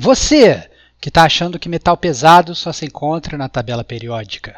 Você que está achando que metal pesado só se encontra na tabela periódica.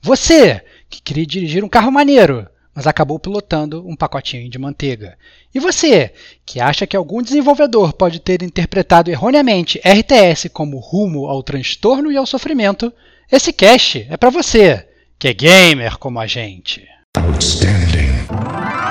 Você que queria dirigir um carro maneiro, mas acabou pilotando um pacotinho de manteiga. E você que acha que algum desenvolvedor pode ter interpretado erroneamente RTS como rumo ao transtorno e ao sofrimento, esse cast é para você, que é gamer como a gente. Outstanding.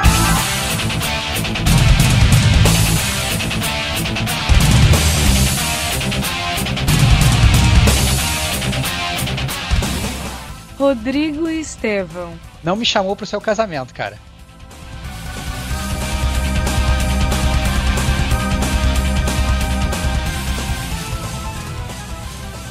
Rodrigo Estevão. Não me chamou pro seu casamento, cara.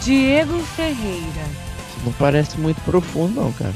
Diego Ferreira. Isso não parece muito profundo, não, cara.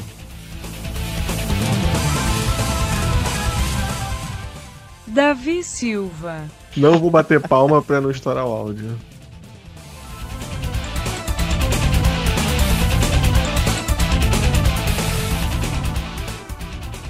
Davi Silva. Não vou bater palma pra não estourar o áudio.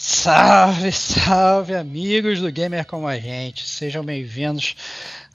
Salve, salve, amigos do Gamer como a gente. Sejam bem-vindos.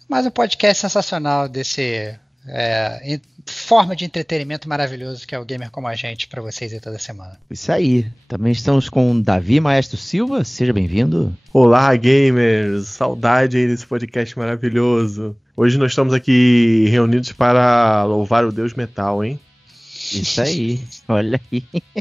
Mais um podcast sensacional desse é, forma de entretenimento maravilhoso que é o Gamer como a gente para vocês aí toda semana. Isso aí. Também estamos com Davi Maestro Silva. Seja bem-vindo. Olá, gamers. Saudade aí desse podcast maravilhoso. Hoje nós estamos aqui reunidos para louvar o Deus Metal, hein? Isso aí. Olha aí.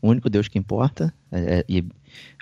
o único Deus que importa. É, é, e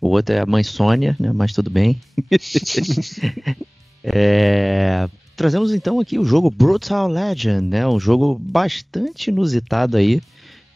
o outro é a mãe Sônia, né? Mas tudo bem. é, trazemos então aqui o jogo Brutal Legend, né? Um jogo bastante inusitado aí.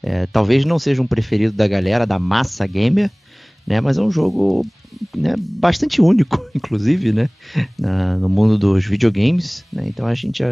É, talvez não seja um preferido da galera, da massa gamer, né? Mas é um jogo né, bastante único, inclusive, né? Na, no mundo dos videogames, né? Então a gente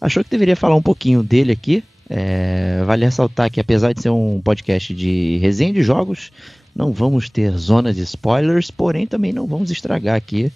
achou que deveria falar um pouquinho dele aqui, é, vale ressaltar que apesar de ser um podcast de resenha de jogos, não vamos ter zonas de spoilers, porém também não vamos estragar aqui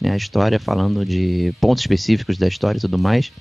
né, a história falando de pontos específicos da história e tudo mais.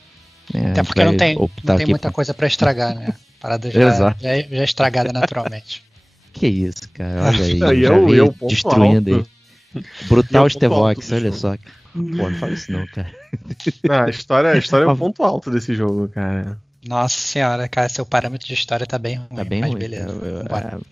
É, Até porque não tem, não tem muita pra... coisa para estragar, né? A parada já, já, é, já é estragada naturalmente. Que isso, cara. Olha aí. aí já eu, eu destruindo alto. aí. Brutal Stevox, olha só. Pô, não fala isso não, cara. Não, a história, a história é o ponto alto desse jogo, cara. Nossa senhora, cara, seu parâmetro de história tá bem ruim. Tá bem mas ruim. beleza.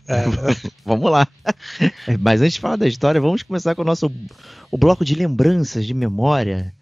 É, é, vamos lá. mas antes de falar da história, vamos começar com o nosso o bloco de lembranças, de memória,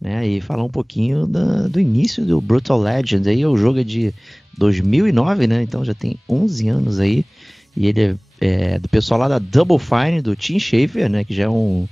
né? E falar um pouquinho da, do início do Brutal Legend. Aí o jogo é de 2009, né? Então já tem 11 anos aí. E ele é, é do pessoal lá da Double Fine, do Tim Schafer, né? Que já é um,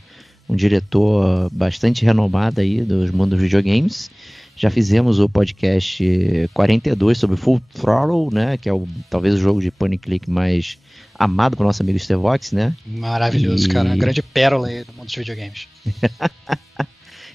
um diretor bastante renomado aí dos mundos dos videogames. Já fizemos o podcast 42 sobre Full Throttle, né? Que é o, talvez o jogo de point click mais amado para nosso amigo Stevox, né? Maravilhoso, e... cara. Uma grande pérola aí do mundo dos videogames.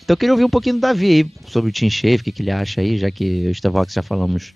então eu queria ouvir um pouquinho do Davi aí sobre o Team Shave, o que, que ele acha aí, já que o Stevox já falamos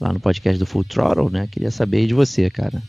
lá no podcast do Full Throttle, né? Queria saber aí de você, cara.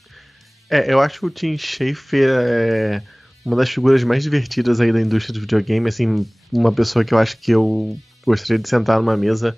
É, eu acho que o Tim Schafer é uma das figuras mais divertidas aí da indústria do videogame, assim, uma pessoa que eu acho que eu gostaria de sentar numa mesa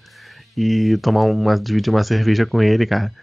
e tomar uma, dividir uma cerveja com ele, cara.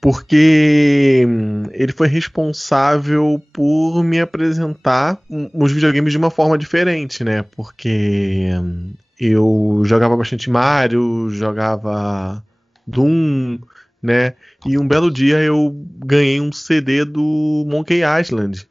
Porque hum, ele foi responsável por me apresentar os videogames de uma forma diferente, né? Porque hum, eu jogava bastante Mario, jogava Doom, né? E um belo dia eu ganhei um CD do Monkey Island,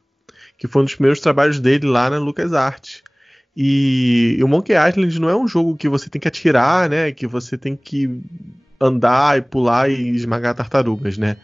que foi um dos primeiros trabalhos dele lá na LucasArts. E, o Monkey Island não é um jogo que você tem que atirar, né? Que você tem que andar e pular e esmagar tartarugas, né?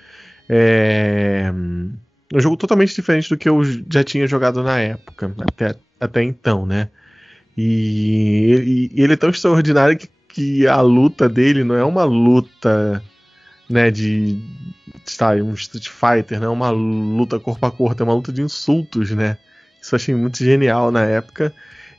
É um jogo totalmente diferente do que eu já tinha jogado na época, até, até então, né? E, e, e ele é tão extraordinário que, que, a luta dele não é uma luta, né, de sabe, um Street Fighter, não é uma luta corpo a corpo, é uma luta de insultos, né? Isso eu achei muito genial na época.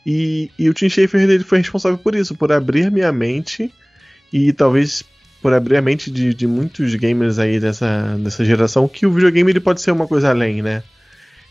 E, e o Tim Schafer ele foi responsável por isso, por abrir minha mente e talvez por abrir a mente de, de muitos gamers aí dessa, dessa geração que o videogame ele pode ser uma coisa além, né?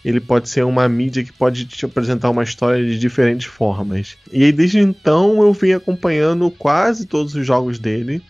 Ele pode ser uma mídia que pode te apresentar uma história de diferentes formas. E aí, desde então, eu vim acompanhando quase todos os jogos dele.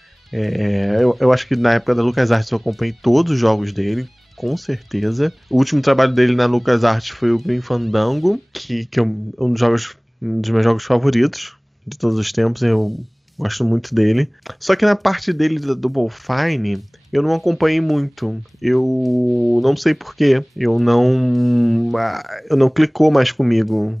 É, eu, eu, acho que na época da LucasArts eu acompanhei todos os jogos dele, com certeza. O último trabalho dele na LucasArts foi o Green Fandango, que, que é um, um, dos jogos, um dos meus jogos favoritos de todos os tempos. Eu gosto muito dele. Só que na parte dele da Double Fine, eu não acompanhei muito. Eu não sei porquê. Eu não. Ah, eu não clicou mais comigo.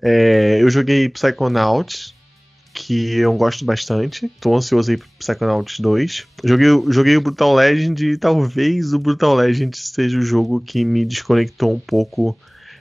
É, eu joguei Psychonauts, que eu gosto bastante. Tô ansioso aí pro Psychonauts 2. Joguei, joguei o Brutal Legend e talvez o Brutal Legend seja o jogo que me desconectou um pouco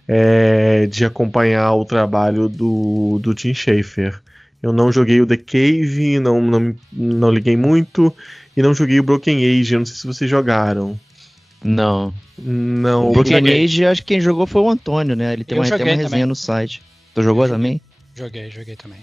é, de acompanhar o trabalho do, do Tim Schafer. Eu não joguei o The Cave, não, não, não liguei muito. E não joguei o Broken Age, eu não sei se vocês jogaram. Não. Não. O Broken Age, acho que quem jogou foi o Antônio, né? Ele tem uma, tem uma resenha também. no site. Tu jogou também? Joguei, joguei também.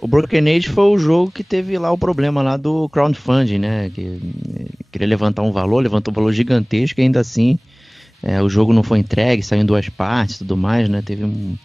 O Broken Age foi o jogo que teve lá o problema lá do crowdfunding, né? Que queria levantar um valor, levantou um valor gigantesco e ainda assim é, o jogo não foi entregue, saiu em duas partes e tudo mais, né? Teve um,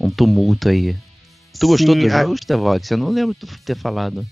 um tumulto aí. Tu Sim, gostou do a... jogo, Stevox? Eu não lembro de tu ter falado.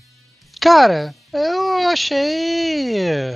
Cara, eu achei.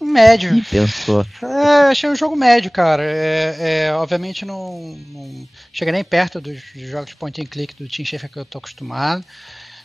Médio. Que pensou? É, achei um jogo médio, cara. É, é, obviamente não, não, chega nem perto dos, dos, jogos point and click do Team Schafer que eu tô acostumado.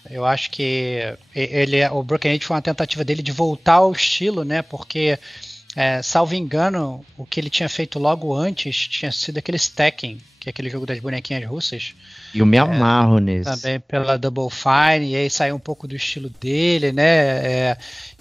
Eu acho que ele, é, o Broken Age foi uma tentativa dele de voltar ao estilo, né? Porque, é, salvo engano, o que ele tinha feito logo antes tinha sido aquele Stacking, que é aquele jogo das bonequinhas russas. E eu me é, amarro é, nesse. Também pela Double Fine, e aí saiu um pouco do estilo dele, né? É,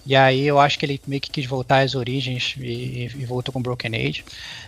e aí eu acho que ele meio que quis voltar às origens e, e voltou com Broken Age.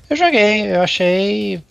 Eu joguei, eu achei.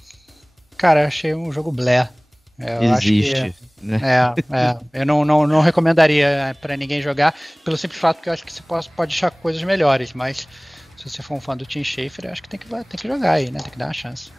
Cara, eu achei um jogo blé. Eu Existe. Que, né? É, é, eu não, não, não recomendaria para ninguém jogar, pelo simples fato que eu acho que você pode, pode achar coisas melhores, mas se você for um fã do Tim Schafer, eu acho que tem que, tem que jogar aí, né? Tem que dar uma chance.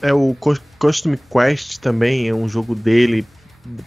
É, o Costume Quest também é um jogo dele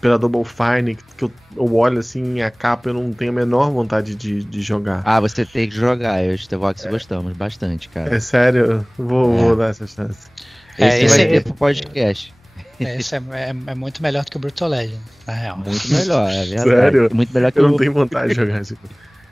pela Double Fine, que eu, eu olho assim a capa eu não tenho a menor vontade de, de jogar. Ah, você tem que jogar, eu e o Stevox é. gostamos bastante, cara. É sério, vou, é. vou dar essa chance. É, esse vai ter pro podcast. É, esse é, é, é, muito melhor do que o Brutal Legend, na real. Muito melhor, é verdade. Sério? Muito melhor que eu o... não tenho vontade de jogar esse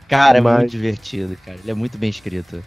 Cara, Mas... é muito divertido, cara. Ele é muito bem escrito.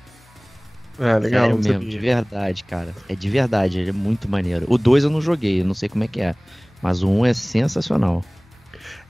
É, legal. Sério mesmo, de verdade, cara. É de verdade, ele é muito maneiro. O 2 eu não joguei, eu não sei como é que é. Mas o 1 um é sensacional.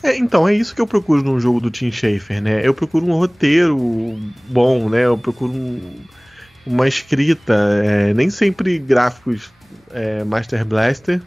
É, então, é isso que eu procuro num jogo do Tim Schafer, né? Eu procuro um roteiro bom, né? Eu procuro um, uma escrita, é, nem sempre gráficos é, Master Blaster,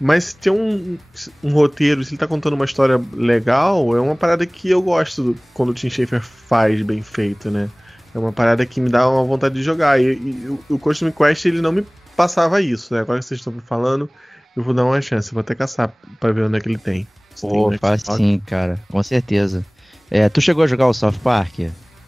mas se tem um, um, roteiro, se ele tá contando uma história legal, é uma parada que eu gosto quando o Tim Schafer faz bem feito, né? É uma parada que me dá uma vontade de jogar. E, e o Costume Quest ele não me passava isso, né? Agora que vocês estão falando, eu vou dar uma chance. vou até caçar pra ver onde é que ele tem. Pô, tem faz sim, cara. Com certeza. É, tu chegou a jogar o South Park?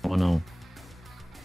Ou não?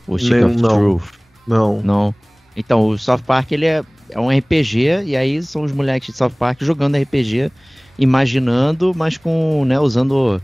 O Stick of não. Truth? Não. Não. Então, o South Park ele é, é um RPG, e aí são os moleques de South Park jogando RPG, imaginando, mas com, né, usando,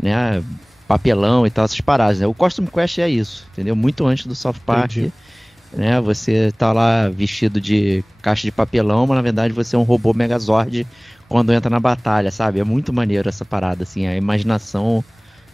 né, papelão e tal, essas paradas, né? O Costume Quest é isso, entendeu? Muito antes do South Park, Entendi. Né? Você tá lá vestido de caixa de papelão, mas na verdade você é um robô Megazord quando entra na batalha, sabe? É muito maneiro essa parada, assim, a imaginação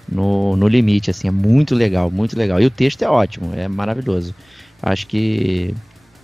no, no limite, assim, é muito legal, muito legal. E o texto é ótimo, é maravilhoso. Acho que,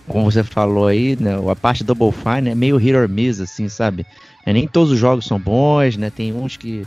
como você falou aí, né, a parte Double Fine é meio hit or miss, assim, sabe? É, nem todos os jogos são bons, né? Tem uns que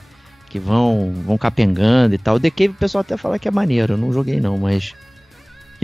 que vão vão capengando e tal. O The Cave o pessoal até fala que é maneiro, eu não joguei não, mas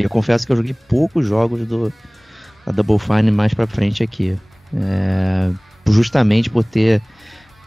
eu confesso que eu joguei poucos jogos do da Double Fine mais pra frente aqui. É, justamente por ter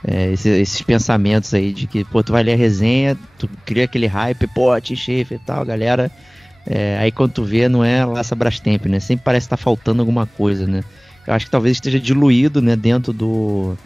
é, esses, esses, pensamentos aí de que, pô, tu vai ler a resenha, tu cria aquele hype, pô, T-Shape e tal, galera. É, aí quando tu vê, não é Laça Brastemp, né? Sempre parece estar tá faltando alguma coisa, né? Eu acho que talvez esteja diluído, né, dentro do,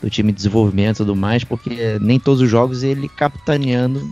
do time de desenvolvimento e tudo mais, porque nem todos os jogos ele capitaneando,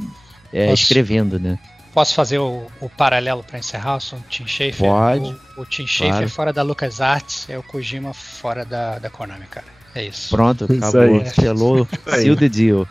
é, escrevendo, né? Posso fazer o, o paralelo para encerrar o Tim Schafer? Pode. O, o Tim Schafer claro. fora da LucasArts é o Kojima fora da, da Konami, cara. É isso. Pronto, acabou. Selou, aí. seal the deal.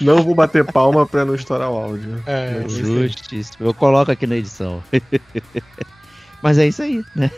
Não vou bater palma pra não estourar o áudio. É, aí. Justíssimo. Eu coloco aqui na edição. Mas é isso aí, né?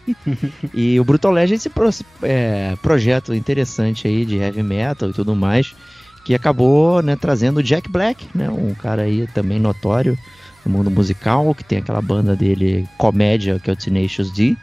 e o Brutal Legend é esse pro- é, projeto interessante aí de heavy metal e tudo mais, que acabou né, trazendo o Jack Black, né? Um cara aí também notório no mundo musical, que tem aquela banda dele comédia, que é o Tenacious D,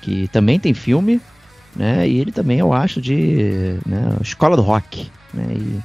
que também tem filme, né? E ele também, eu acho, de né, escola do rock, né? E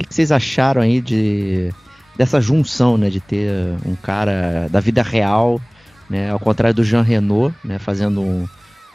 o que vocês acharam aí de dessa junção, né, de ter um cara da vida real, né, ao contrário do Jean Renault, né, fazendo um,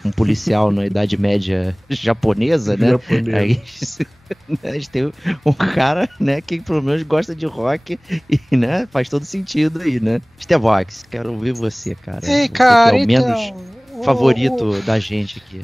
um policial na Idade Média japonesa, né? Japonês. Aí, né, a gente tem um cara, né, que pelo menos gosta de rock e, né, faz todo sentido aí, né? Stevox, quero ouvir você, cara. Ei, Você cara, que é o menos então, o- favorito o- da gente aqui.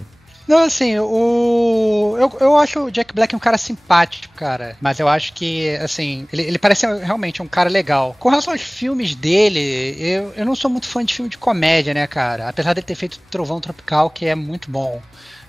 Não, assim, o. Eu, eu acho o Jack Black um cara simpático, cara. Mas eu acho que, assim, ele, ele parece realmente um cara legal. Com relação aos filmes dele, eu, eu não sou muito fã de filme de comédia, né, cara? Apesar de ele ter feito Trovão Tropical, que é muito bom.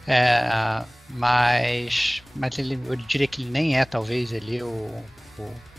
É, mas. Mas ele, eu diria que ele nem é, talvez, ele o. o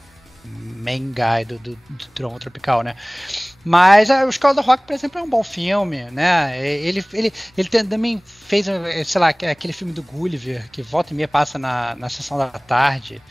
main guy do, do, do Trovão Tropical, né? Mas ah, o Escola do Rock, por exemplo, é um bom filme, né? Ele, ele, ele também fez, eh, sei lá, aquele filme do Gulliver, que volta e meia passa na, na sessão da tarde,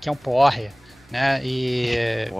que é um porre, né? E,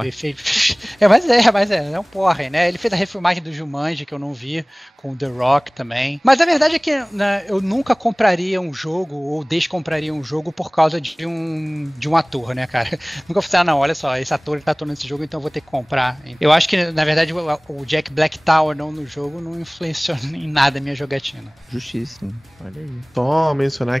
e fez, é, mas é, mas é, é um porre, né? Ele fez a refilmagem do Jumanji, que eu não vi, com o The Rock também. Mas a verdade é que né, eu nunca compraria um jogo, ou descompraria um jogo por causa de um, de um ator, né, cara? Nunca falei, ah, não, olha só, esse ator ele tá atuando nesse jogo, então eu vou ter que comprar. Eu acho que, na verdade, o, o Jack Black tá ou não no jogo não influenciou em nada a minha jogatina. Justíssimo. Olha aí. Só mencionar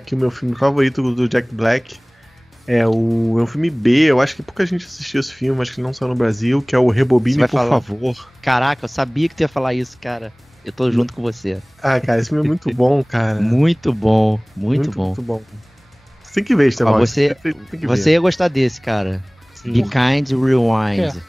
que o meu filme favorito do Jack Black é o, é um filme B. Eu acho que pouca gente assistiu esse filme, acho que ele não saiu no Brasil, que é o Rebobine, por falar? favor. Caraca, eu sabia que tu ia falar isso, cara. Eu tô junto com você. Ah, cara, esse filme é muito bom, cara. Muito bom, muito, bom. Muito bom. Você tem que ver, Estevão. Mas você- tem que Você ver. ia gostar desse, cara. Sim. Be Kind Rewind.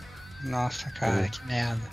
Nossa, cara, que merda.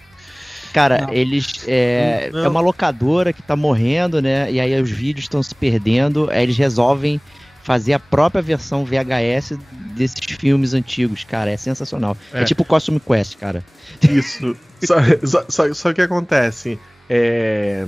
Cara, Não. eles. É, Não. é uma locadora que tá morrendo, né? E aí os vídeos estão se perdendo. Aí eles resolvem fazer a própria versão VHS desses filmes antigos, cara. É sensacional. É, É. tipo Costume Quest, cara. Isso. só, só, só, só que acontece. É,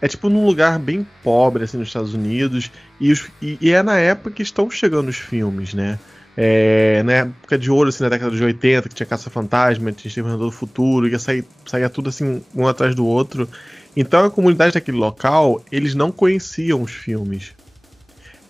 é tipo num lugar bem pobre, assim, nos Estados Unidos. E, os- e- e é na época que estão chegando os filmes, né? É, na época de ouro, assim, na década de 80, que tinha Caça-Fantasma, tinha Exterminador do Futuro, ia sair, saía tudo assim, um atrás do outro. Então a comunidade daquele local, eles não conheciam os filmes.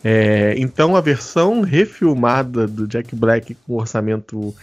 É, então a versão refilmada do Jack Black com orçamento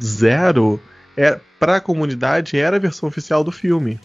zero é, para a comunidade era a versão oficial do filme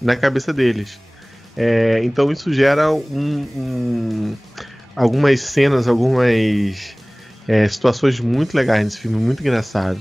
na cabeça deles. É, então isso gera um- um- algumas cenas, algumas é, situações muito legais nesse filme, muito engraçadas.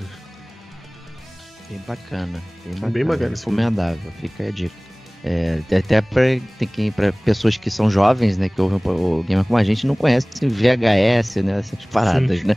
Bem bacana. Bem bacana. Bem bacana. Recomendável. Fica aí a dica. É, até pra, tem quem, pra pessoas que são jovens, né? Que ouvem o, Gamer como a gente, não conhecem VHS, né? Essas paradas, né?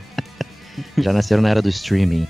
Já nasceram na era do streaming.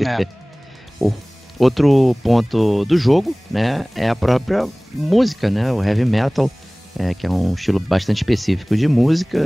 É. Outro ponto do jogo, né, é a própria música, né, o heavy metal, é, que é um estilo bastante específico de música,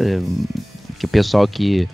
que o pessoal que,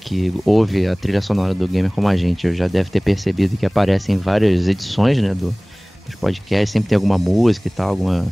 que ouve a trilha sonora do Gamer Como a Gente já deve ter percebido que aparece em várias edições, né, do, dos podcasts, sempre tem alguma música e tal, alguma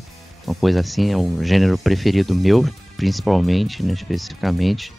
uma coisa assim, é um gênero preferido meu, principalmente, né, especificamente,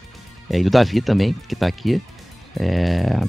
é, e do Davi também, que tá aqui, é,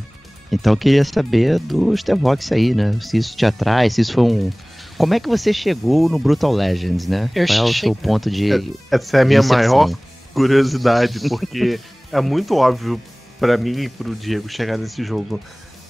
então eu queria saber do Stevox aí, né? Se isso te atrai, se isso foi um. Como é que você chegou no Brutal Legends, né? Eu Qual é o seu ponto de. Essa é a minha maior curiosidade, porque é muito óbvio pra mim e pro Diego chegar nesse jogo.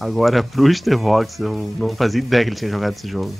Agora, pro Stevox, eu não fazia ideia que ele tinha jogado esse jogo.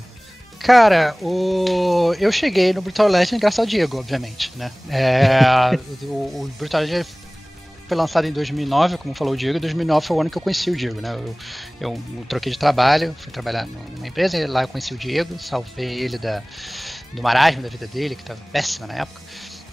Cara, o... eu cheguei no Brutal Legend graças ao Diego, obviamente, né? É, o, o Brutal Legend foi lançado em 2009, como falou o Diego, e 2009 foi o ano que eu conheci o Diego, né? Eu, eu troquei de trabalho, fui trabalhar numa empresa, e lá eu conheci o Diego, salvei ele da, do marasmo da vida dele, que estava péssima na época.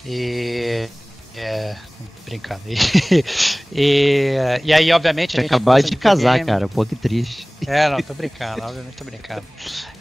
E, É, brincando. E, e, e aí, obviamente, a gente. Acabar de casar, cara, pô, que triste. É, não, tô brincando, obviamente tô brincando.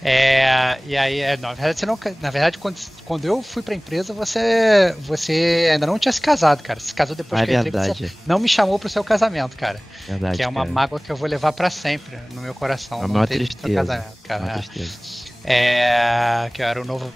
É, e aí, é, não, na verdade, você não, na verdade quando, quando eu fui pra empresa, você, você ainda não tinha se casado, cara. Se casou depois ah, que eu entrei, você não me chamou pro seu casamento, cara. Verdade, que é uma cara. mágoa que eu vou levar pra sempre no meu coração. É não uma ter tristeza. casamento, cara. Uma É. tristeza. É, que eu era o novo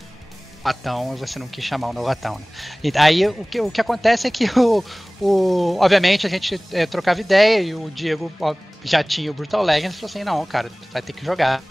atão e você não quis chamar o novo atão. Né? E aí o que, o que acontece é que o, o obviamente a gente é, trocava ideia e o Diego ó, já tinha o Brutal Legends e falou assim, não, cara, tu vai ter que jogar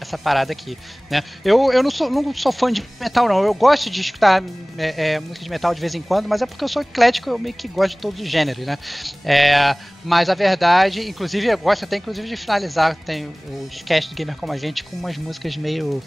essa parada aqui, né? Eu, eu não, sou, não sou fã de metal não, eu gosto de escutar é, é, música de metal de vez em quando, mas é porque eu sou eclético, eu meio que gosto de todos os gêneros, né? É, mas a verdade, inclusive eu gosto até inclusive de finalizar, tem os cast do Gamer Como a Gente com umas músicas meio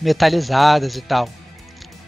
metalizadas e tal.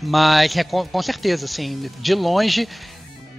Mas é, com, certeza, assim, de longe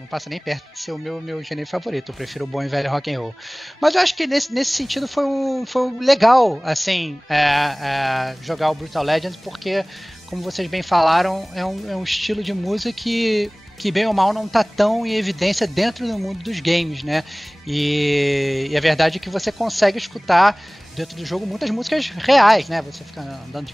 não passa nem perto de ser o meu, meu gênero favorito. Eu prefiro o bom e velho rock and roll. Mas eu acho que nesse, nesse sentido foi um, foi legal, assim, é, é, jogar o Brutal Legends, porque, como vocês bem falaram, é um, é um estilo de música que, que bem ou mal não está tão em evidência dentro do mundo dos games, né? E, e a verdade é que você consegue escutar dentro do jogo muitas músicas reais, né? Você fica andando de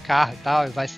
carro e tal, e vai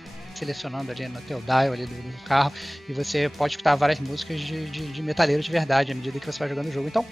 selecionando ali no teu dial ali do, do carro e você pode escutar várias músicas de, de, de metaleiro de verdade à medida que você vai jogando o jogo. Então,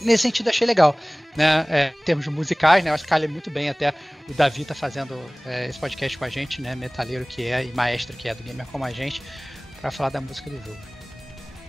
nesse sentido, achei legal. Né? É, em termos musicais, né? eu acho que calha muito bem até o Davi tá fazendo é, esse podcast com a gente, né? metaleiro que é e maestro que é do gamer como a gente, para falar da música do jogo.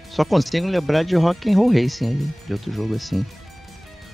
Só consigo lembrar de Rock and Roll Racing aí, de outro jogo assim.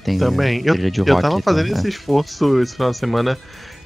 Tem Também. Eu, eu tava fazendo tal, esse né? esforço esse final de semana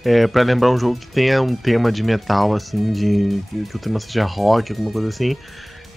é, para lembrar um jogo que tenha um tema de metal, assim, de que, o tema seja rock, alguma coisa assim.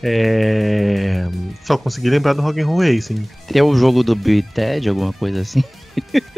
É, Só consegui lembrar do Rock and Roll Racing. Tem o jogo do Bill e Ted, alguma coisa assim?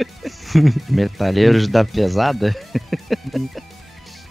Metaleiros da pesada?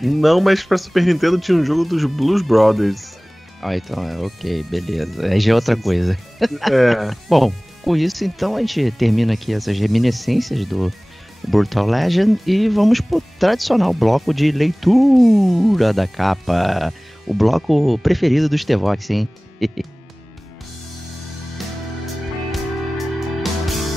Não, mas pra Super Nintendo tinha um jogo dos Blues Brothers. Ah, então é ok, beleza. Aí já é outra coisa. É, Bom, com isso então a gente termina aqui essas reminiscências do Brutal Legend e vamos pro tradicional bloco de leitura da capa. O bloco preferido dos Tevox, hein?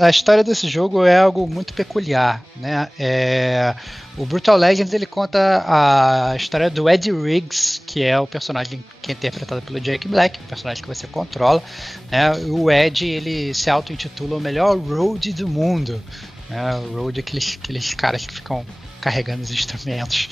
a história desse jogo é algo muito peculiar, né? É, o Brutal Legends ele conta a história do Eddie Riggs, que é o personagem que é interpretado pelo Jake Black, o personagem que você controla. Né? O Ed ele se auto-intitula o melhor road do mundo. Né? O road é aqueles, aqueles caras que ficam carregando os instrumentos.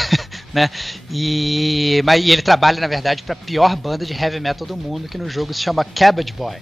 né? E, mas, e ele trabalha, na verdade, para a pior banda de heavy metal do mundo, que no jogo se chama Cabbage Boy.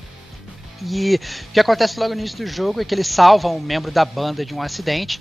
E o que acontece logo no início do jogo é que ele salva um membro da banda de um acidente.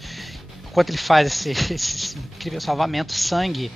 Enquanto ele faz esse, esse incrível salvamento, sangue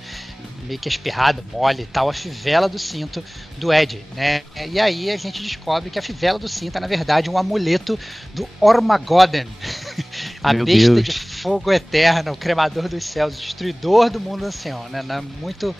meio que espirrado, mole e tal, a fivela do cinto do Ed, né? E aí a gente descobre que a fivela do cinto é na verdade um amuleto do Ormagoden, a Meu besta Deus. de fogo eterno, o cremador dos céus, o destruidor do mundo ancião, né? Muito,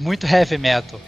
muito heavy metal.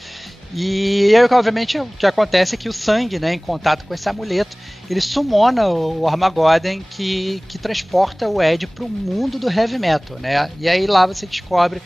E aí, obviamente, o que acontece é que o sangue, né, em contato com esse amuleto, ele sumona o Armageddon que, que transporta o Ed para o mundo do heavy metal, né? E aí lá você descobre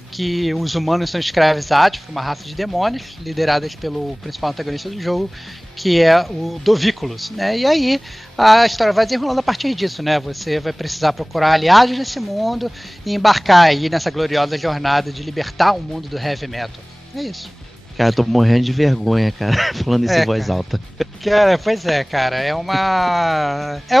que os humanos são escravizados por uma raça de demônios, lideradas pelo principal antagonista do jogo, que é o Dovículos, né? E aí a história vai desenrolando a partir disso, né? Você vai precisar procurar aliados nesse mundo e embarcar aí nessa gloriosa jornada de libertar o mundo do heavy metal. É isso. Cara, tô morrendo de vergonha, cara, falando isso É, em voz cara. alta. Cara, pois é, cara, é uma. É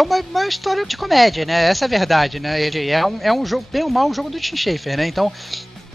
uma, uma história de comédia, né? Essa é a verdade, né? Ele é um, é um jogo, bem ou mal, um jogo do Tim Schafer, né? Então,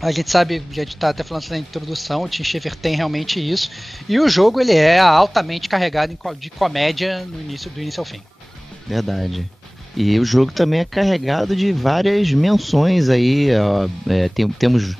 a gente sabe, a gente tá até falando isso na introdução, o Tim Schafer tem realmente isso. E o jogo, ele é altamente carregado de comédia no início, do início ao fim. Verdade. E o jogo também é carregado de várias menções aí. ó, é, tem- temos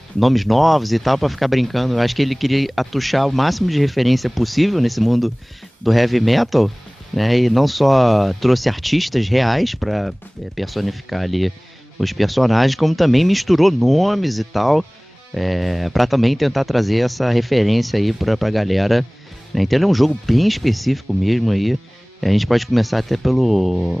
nomes novos e tal pra ficar brincando. Eu acho que ele queria atuchar o máximo de referência possível nesse mundo do heavy metal, né? E não só trouxe artistas reais pra é, personificar ali os personagens, como também misturou nomes e tal, é, para também tentar trazer essa referência aí pra, pra galera. né? Então ele é um jogo bem específico mesmo aí. A gente pode começar até pelo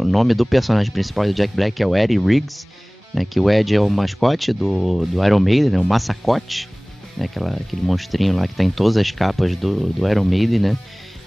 nome do personagem principal do Jack Black, que é o Eddie Riggs, né, que o Ed é o mascote do, do Iron Maiden, né, o massacote, né, aquela, aquele monstrinho lá que está em todas as capas do, do Iron Maiden, né?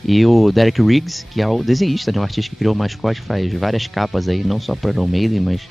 E o Derek Riggs, que é o desenhista, né, o artista que criou o mascote, faz várias capas aí, não só para Iron Maiden, mas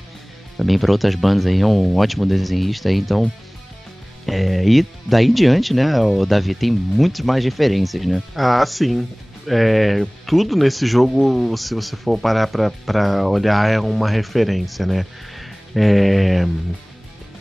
também para outras bandas aí, é um ótimo desenhista aí, então... É, e daí em diante, né, o Davi, tem muitas mais referências, né? Ah, sim. É, tudo nesse jogo, se você for parar para olhar, é uma referência, né? É,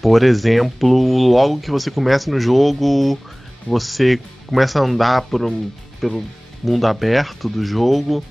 por exemplo, logo que você começa no jogo, você começa a andar por um, pelo mundo aberto do jogo,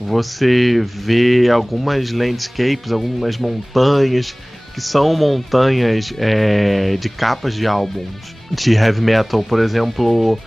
você vê algumas landscapes, algumas montanhas que são montanhas é, de capas de álbuns de heavy metal, por exemplo,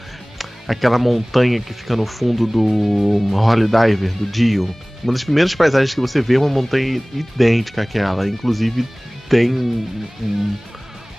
aquela montanha que fica no fundo do Holy Diver, do Dio. Uma das primeiras paisagens que você vê é uma montanha idêntica àquela. Inclusive tem um,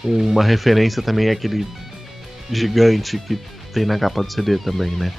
uma referência também àquele gigante que tem na capa do CD também, né?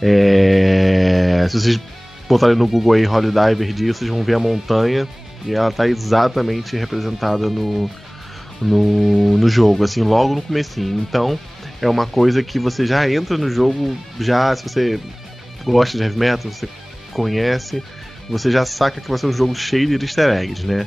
É... Se vocês botarem no Google aí Holy Diver vocês vão ver a montanha e ela está exatamente representada no, no, no jogo, assim, logo no comecinho. Então, é uma coisa que você já entra no jogo, já se você gosta de heavy metal, você conhece, você já saca que vai ser um jogo cheio de easter eggs, né?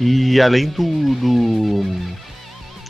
E além do, do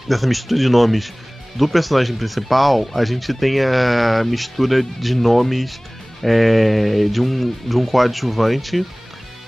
dessa mistura de nomes do personagem principal, a gente tem a mistura de nomes é, de, um, de um coadjuvante,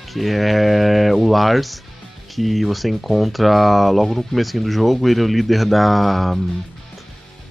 que é o Lars, que você encontra logo no começo do jogo. Ele é o líder da,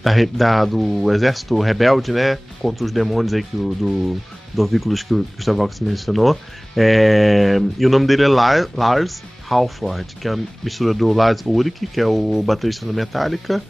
da, da, do exército rebelde, né? Contra os demônios aí que do, Dovículos que o Gustavo Vox mencionou. É, e o nome dele é Lars Halford, que é a mistura do Lars Ulrich, que é o baterista da Metallica,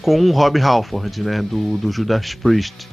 com o Rob Halford, né? Do, do Judas Priest.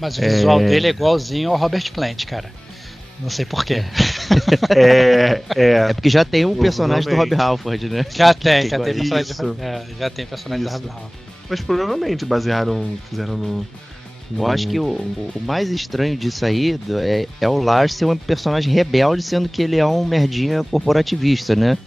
Mas o visual é... dele é igualzinho ao Robert Plant, cara. Não sei porquê. é, é, é porque já tem um personagem do Rob Halford, né? Já tem, já tem personagem, do, é, já tem personagem Isso. do Rob Halford. Mas provavelmente basearam, fizeram no, eu acho que o, o, mais estranho disso aí é, é o Lars ser um personagem rebelde, sendo que ele é um merdinha corporativista, né?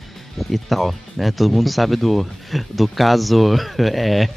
E tal, né? Todo mundo sabe do, do caso é,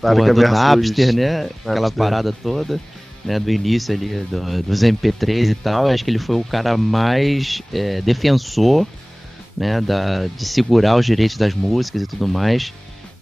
porra, do Napster, né? Napster. Aquela parada toda, né? Do início ali do, dos MP3 e tal. Eu acho que ele foi o cara mais é, defensor, né? Da, de segurar os direitos das músicas e tudo mais.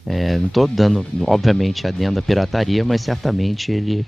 É, não estou dando, obviamente, adendo à pirataria, mas certamente ele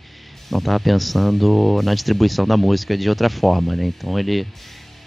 não estava pensando na distribuição da música de outra forma, né? Então ele,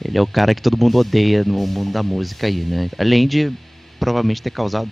ele é o cara que todo mundo odeia no mundo da música aí, né? Além de provavelmente ter causado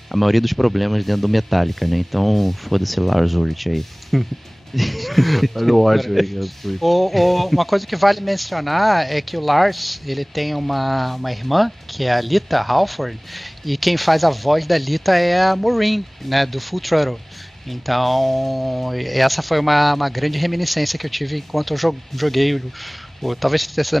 a maioria dos problemas dentro do Metallica, né? Então foda-se Lars Ulrich aí. Olha o ódio aí. O, o, uma coisa que vale mencionar é que o Lars ele tem uma, uma irmã, que é a Lita Halford, e quem faz a voz da Lita é a Maureen, né, do Full Throttle. Então, essa foi uma, uma grande reminiscência que eu tive enquanto eu joguei o, o, talvez tenha sido a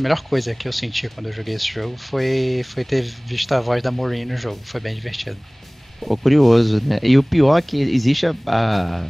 melhor coisa que eu senti quando eu joguei esse jogo foi, foi ter visto a voz da Maureen no jogo. Foi bem divertido. Pô, curioso, né? E o pior é que existe a, a,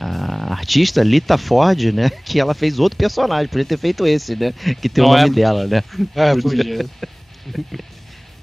a, artista Lita Ford, né? Que ela fez outro personagem, podia ter feito esse, né? Que tem Não o nome é... dela, né? É, podia.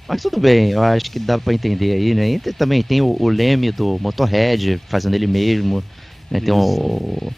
Mas tudo bem, eu acho que dá para entender aí, né? E também tem o, o Leme do Motorhead fazendo ele mesmo, né? Tem o,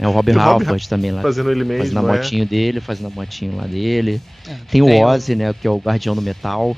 é o Robin Halford também lá. Fazendo ele mesmo. Fazendo a é. motinho dele, fazendo a motinho lá dele. É, tem, tem, o Ozzy, né? Que é o guardião do metal.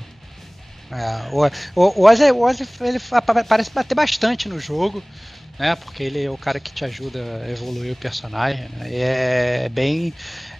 É, o, o, Ozzy, o Ozzy ele parece bater bastante no jogo, né? Porque ele é o cara que te ajuda a evoluir o personagem. Né? E é bem,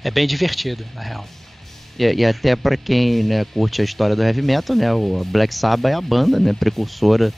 é bem divertido, na real. E, e até para quem né, curte a história do heavy metal, né, o Black Sabbath é a banda, né, precursora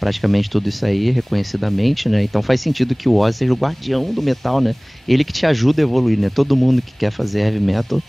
praticamente tudo isso aí, reconhecidamente, né? Então faz sentido que o Ozzy seja o guardião do metal, né? Ele que te ajuda a evoluir, né? Todo mundo que quer fazer heavy metal,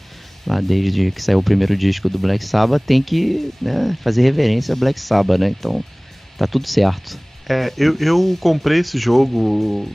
lá desde que saiu o primeiro disco do Black Sabbath, tem que né, fazer reverência a Black Sabbath, né? Então tá tudo certo. É, eu, eu comprei esse jogo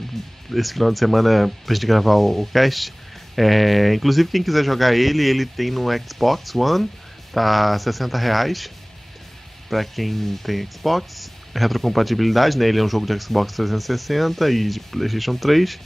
esse final de semana pra gente gravar o, o cast. É, inclusive, quem quiser jogar ele, ele tem no Xbox One, tá 60 reais para quem tem Xbox. Retrocompatibilidade, né? Ele é um jogo de Xbox 360 e de PlayStation 3.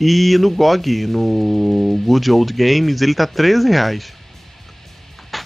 E no GOG, no Good Old Games, ele tá 13 reais.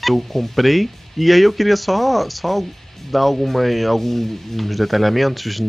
Eu comprei. E aí eu queria só, só dar alguma, alguns detalhamentos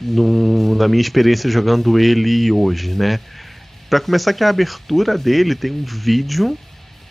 no, na minha experiência jogando ele hoje, né? Para começar que a abertura dele tem um vídeo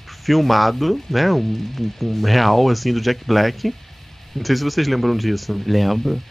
filmado, né, um, um, real assim do Jack Black. Não sei se vocês lembram disso. Lembro.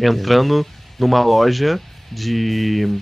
Entrando numa loja de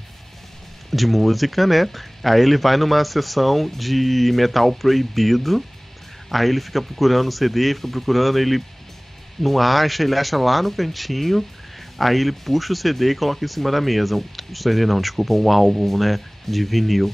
de música, né? Aí ele vai numa sessão de metal proibido. Aí ele fica procurando o CD, fica procurando, ele não acha, ele acha lá no cantinho. Aí ele puxa o CD e coloca em cima da mesa. Um CD não, desculpa, um álbum, né? De vinil.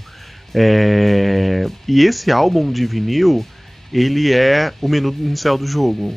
É... E esse álbum de vinil, ele é o menu inicial do jogo.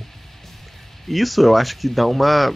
Isso eu acho que dá uma.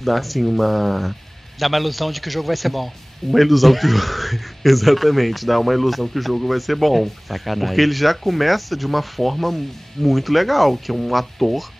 dá assim uma. Dá uma ilusão de que o jogo vai ser bom. Uma ilusão que. Exatamente, dá uma ilusão que o jogo vai ser bom. Sacanagem. Porque ele já começa de uma forma muito legal, que é um ator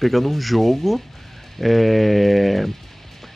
pegando um jogo é,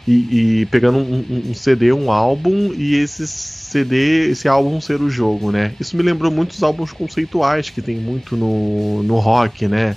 e, e, pegando um, um, CD, um álbum, e esse CD, esse álbum ser o jogo, né? Isso me lembrou muitos álbuns conceituais que tem muito no, no rock, né?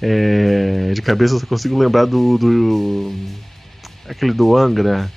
É, de cabeça eu só consigo lembrar do, do. aquele do Angra,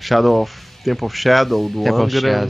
Shadow of Temple of Shadow, do Temple Angra.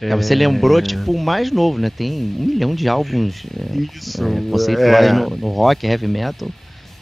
É, você lembrou, tipo, o mais novo, né? Tem um milhão de álbuns é, Isso, é, conceituais é. no, no, rock, heavy metal.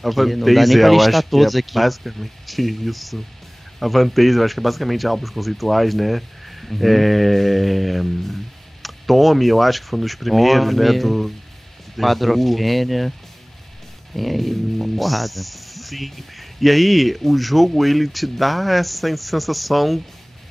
A Vantage, não dá nem pra listar todos é aqui. Basicamente isso. A Vantage, eu acho que é basicamente álbuns conceituais, né? Uhum. É... Tommy, eu acho que foi um dos primeiros, Tommy, né? Do, Quadrophenia. Tem aí uma porrada. Sim. E aí, o jogo, ele te dá essa sensação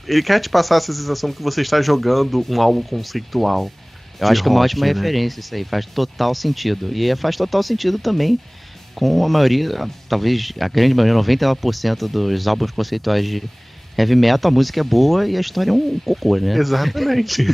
ele quer te passar essa sensação que você está jogando um álbum conceitual. Eu acho que é uma ótima né? referência isso aí, faz total sentido. E faz total sentido também com a maioria, talvez a grande maioria, 99% dos álbuns conceituais de heavy metal, a música é boa e a história é um cocô, né? Exatamente.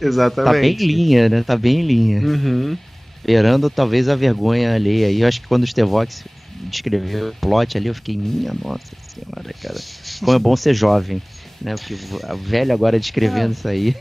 Exatamente. Tá bem em linha, né? Tá bem em linha. Uhum. Esperando talvez a vergonha alheia aí. Eu acho que quando o Stevox descreveu o plot ali, eu fiquei, minha nossa senhora, cara. Como é bom ser jovem, né? Porque o velho agora descrevendo é. isso aí.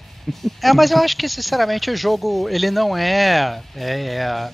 É, mas eu acho que sinceramente o jogo ele não é, é, é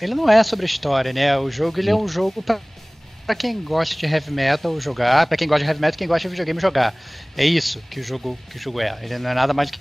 ele não é sobre história, né? O jogo ele é um jogo para para quem gosta de heavy metal jogar, para quem gosta de heavy metal, quem gosta de videogame jogar. É isso que o jogo que o jogo é. Ele não é nada mais do que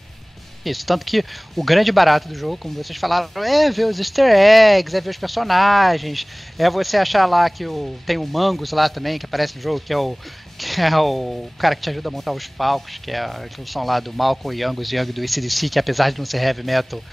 isso. Tanto que o grande barato do jogo, como vocês falaram, é ver os easter eggs, é ver os personagens, é você achar lá que o, tem o Mangus lá também, que aparece no jogo, que é o, que é o cara que te ajuda a montar os palcos, que é a junção lá do Malcolm e Angus Young do ACDC, que apesar de não ser heavy metal,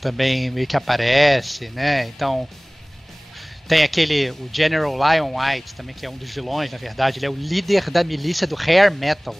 também meio que aparece, né? Então, tem aquele, o General Lion White, também, que é um dos vilões, na verdade, ele é o líder da milícia do hair metal,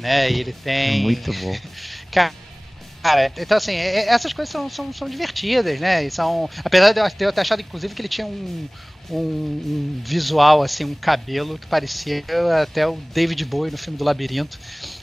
né? E ele tem... Muito bom. Cara, Cara, então assim, é, é, essas coisas são, são, são divertidas, né? E são. Apesar de eu ter achado, inclusive, que ele tinha um, um, um, visual, assim, um cabelo que parecia até o David Bowie no filme do Labirinto.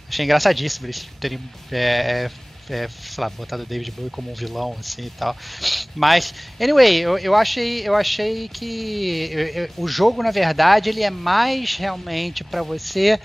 Achei engraçadíssimo eles terem. É, é, é sei lá, botado o David Bowie como um vilão, assim e tal. Mas, anyway, eu, eu achei, eu achei que eu, eu, o jogo, na verdade, ele é mais realmente para você.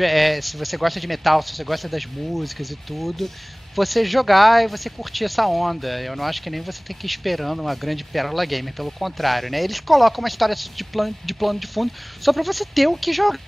É, se você gosta de metal, se você gosta das músicas e tudo, você jogar e você curtir essa onda. Eu não acho que nem você tem que ir esperando uma grande pérola gamer, pelo contrário, né? Eles colocam uma história de plano de, plano de fundo só para você ter o que jogar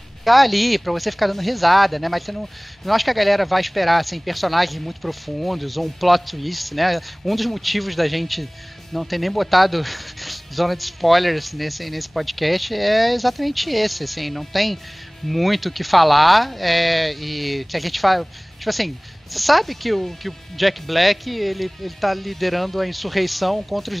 ali, para você ficar dando risada, né? Mas você não, não acho que a galera vai esperar assim, personagens muito profundos ou um plot twist, né? Um dos motivos da gente não ter nem botado zona de spoilers nesse, nesse podcast é exatamente esse, assim, não tem muito o que falar é, e se a gente fala, tipo assim, você sabe que o, que o Jack Black ele, ele tá liderando a insurreição contra os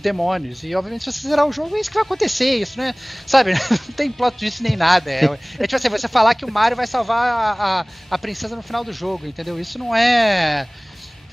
demônios. E obviamente, se você zerar o jogo, é isso que vai acontecer, isso, né? Sabe? Não tem plot twist nem nada. É, é tipo assim, você falar que o Mario vai salvar a, a, a princesa no final do jogo, entendeu? Isso não é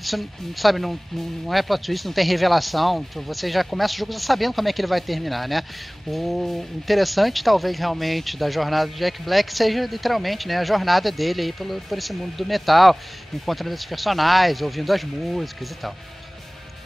isso, sabe, não, não é plot twist, não tem revelação. Você já começa o jogo sabendo como é que ele vai terminar, né? O interessante, talvez, realmente, da jornada do Jack Black seja literalmente né, a jornada dele aí pelo, por esse mundo do metal, encontrando esses personagens, ouvindo as músicas e tal.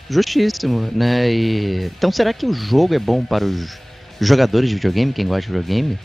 Justíssimo, né? E... Então será que o jogo é bom para os jogadores de videogame, quem gosta de videogame?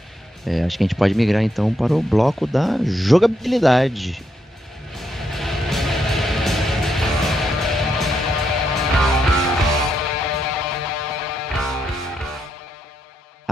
É, acho que a gente pode migrar então para o bloco da jogabilidade.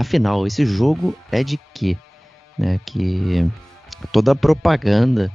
Afinal, esse jogo é de quê? Né, que toda a propaganda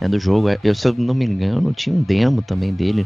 né, do jogo, é, eu, se eu não me engano, tinha um demo também dele,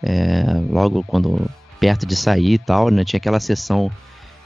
é, logo quando perto de sair e tal, né, tinha aquela sessão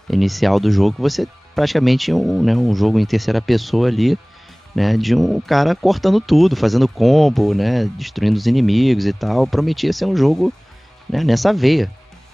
inicial do jogo que você praticamente um, né, um jogo em terceira pessoa ali, né, de um cara cortando tudo, fazendo combo, né, destruindo os inimigos e tal. Prometia ser um jogo né, nessa veia.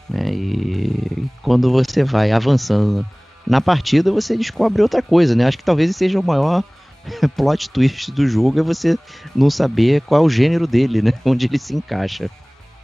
Né, e quando você vai avançando na partida, você descobre outra coisa, né? Acho que talvez seja o maior plot twist do jogo é você não saber qual é o gênero dele, né? Onde ele se encaixa.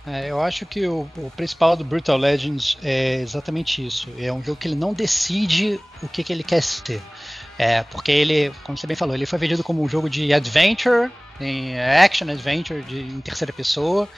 É, eu acho que o, o, principal do Brutal Legends é exatamente isso. É um jogo que ele não decide o que, que ele quer ser. É, porque ele, como você bem falou, ele foi vendido como um jogo de adventure, em action adventure de, em terceira pessoa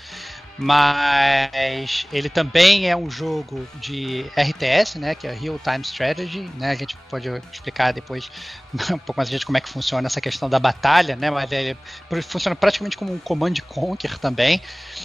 mas ele também é um jogo de RTS, né, que é Real Time Strategy, né, a gente pode explicar depois um pouco mais de como é que funciona essa questão da batalha, né, mas ele funciona praticamente como um Command Conquer também,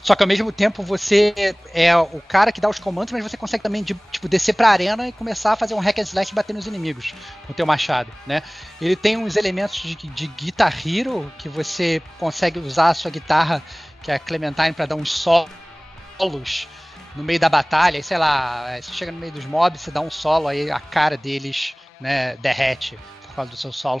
só que ao mesmo tempo você é o cara que dá os comandos, mas você consegue também tipo descer para a arena e começar a fazer um hack and slash e bater nos inimigos com o teu machado, né? Ele tem uns elementos de, de Guitar Hero que você consegue usar a sua guitarra que é a Clementine para dar uns solos no meio da batalha, e sei lá, é, você chega no meio dos mobs, você dá um solo, aí a cara deles né, derrete por causa do seu solo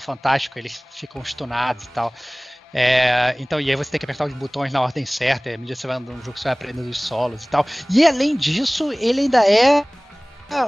fantástico, eles ficam stunados e tal. É, então, e aí você tem que apertar os botões na ordem certa, à medida que você vai andando no jogo, você vai aprendendo os solos e tal. E além disso, ele ainda é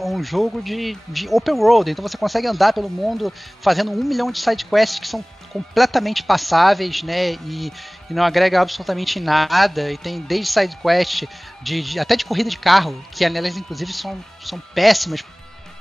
um jogo de, de open world, então você consegue andar pelo mundo fazendo um milhão de side quests que são completamente passáveis, né? E, e, não agrega absolutamente nada. E tem desde side quest, de, de, até de corrida de carro, que nelas inclusive são, são péssimas,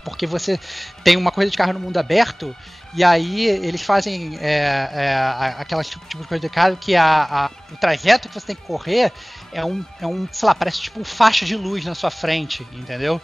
porque você tem uma corrida de carro no mundo aberto. E aí eles fazem é, é, aquela tipo, tipo de de carro que a, a, o trajeto que você tem que correr é um, é um, sei lá, parece tipo um faixa de luz na sua frente, entendeu?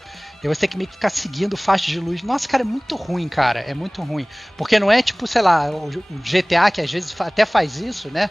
E você tem que meio que ficar seguindo faixa de luz. Nossa, cara, é muito ruim, cara. É muito ruim. Porque não é tipo, sei lá, o GTA que às vezes até faz isso, né?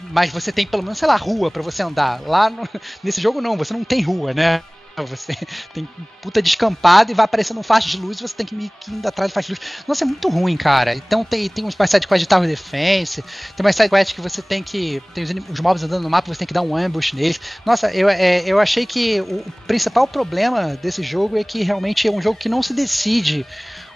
Mas você tem pelo menos, sei lá, rua para você andar. Lá no, nesse jogo não, você não tem rua, né? Você tem puta descampado e vai aparecendo um faixa de luz e você tem que ir indo atrás de faixa de luz. Nossa, é muito ruim, cara. Então tem, tem uns mais sidequests de Tower Defense, tem mais sidequests que você tem que. Tem os, os, mobs andando no mapa, você tem que dar um ambush neles. Nossa, eu, é, eu achei que o, o principal problema desse jogo é que realmente é um jogo que não se decide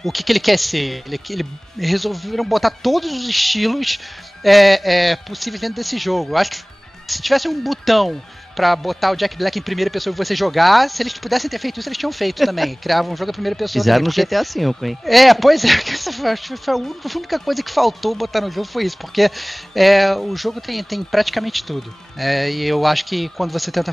o que, que ele quer ser. Ele, ele resolveram botar todos os estilos é, é, possíveis dentro desse jogo. Eu acho que se tivesse um botão para botar o Jack Black em primeira pessoa e você jogar, se eles pudessem ter feito isso, eles tinham feito também. Criavam um jogo em primeira pessoa. Fizeram também, no GTA V, hein? É, pois é. Essa foi, foi, a única coisa que faltou botar no jogo foi isso, porque é, o jogo tem, tem praticamente tudo. É, e eu acho que quando você tenta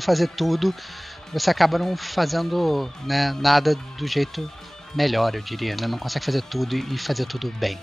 fazer tudo, você acaba não fazendo né, nada do jeito melhor, eu diria. Né? Não consegue fazer tudo e fazer tudo bem.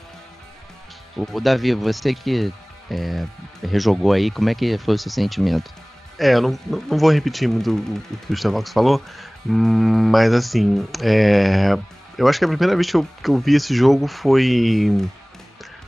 O Davi, você que é, rejogou aí, como é que foi o seu sentimento? É, eu não, não vou repetir muito o, que o Starbucks falou, mas assim, é, eu acho que a primeira vez que eu, que eu vi esse jogo foi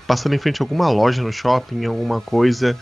passando em frente a alguma loja no shopping, alguma coisa,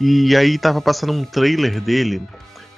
e aí tava passando um trailer dele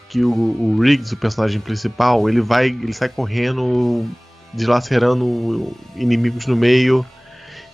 que o, o Riggs, o personagem principal, ele vai, ele sai correndo, dilacerando inimigos no meio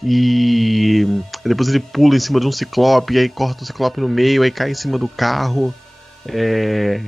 e depois ele pula em cima de um ciclope, e aí corta o ciclope no meio, aí cai em cima do carro. É...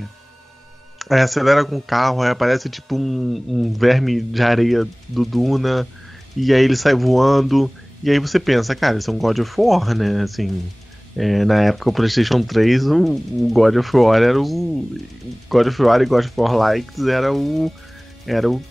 Aí acelera com o carro, aí aparece tipo um, um, verme de areia do Duna, e aí ele sai voando, e aí você pensa, cara, isso é um God of War, né? Assim, é, na época o PlayStation 3, o, o, God of War era o. God of War e God of War Likes era o. Era o,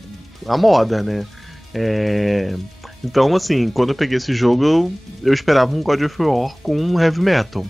a moda, né? É, então, assim, quando eu peguei esse jogo, eu, eu esperava um God of War com um heavy metal.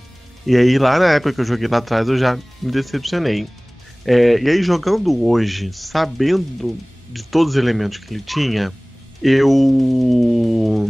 E aí, lá na época que eu joguei lá atrás, eu já me decepcionei. É, e aí, jogando hoje, sabendo de todos os elementos que ele tinha, eu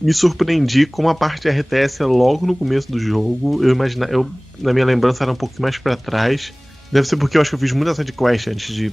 me surpreendi com a parte RTS logo no começo do jogo. Eu imagina, eu na minha lembrança era um pouco mais para trás. Deve ser porque eu acho que eu fiz muita side quest antes de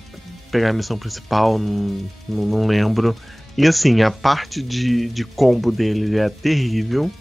pegar a missão principal, não, não, não lembro. E assim, a parte de, de combo dele é terrível.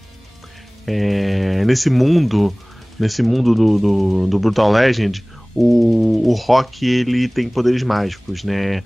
É, nesse mundo, nesse mundo do, do, do, Brutal Legend, o, o Rock ele tem poderes mágicos, né?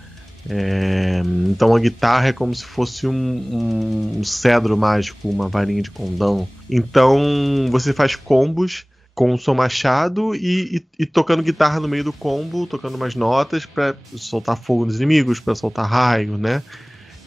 É, então a guitarra é como se fosse um, um, cedro mágico, uma varinha de condão. Então você faz combos com o seu machado e, e, e, tocando guitarra no meio do combo, tocando umas notas para soltar fogo nos inimigos, para soltar raio, né?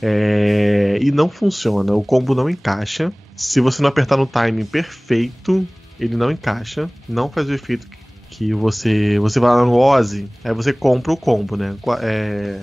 É, e não funciona, o combo não encaixa. Se você não apertar no timing perfeito, ele não encaixa, não faz o efeito que você você vai lá no Ozzy, aí você compra o combo, né? É,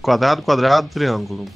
quadrado, quadrado, triângulo.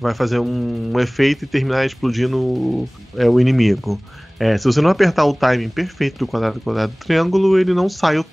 Vai fazer um, um efeito e terminar explodindo é, o inimigo. É, se você não apertar o timing perfeito do quadrado, quadrado, triângulo, ele não sai o,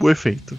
o efeito.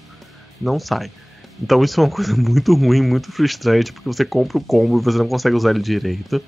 Não sai. Então isso é uma coisa muito ruim, muito frustrante, porque você compra o combo e você não consegue usar ele direito.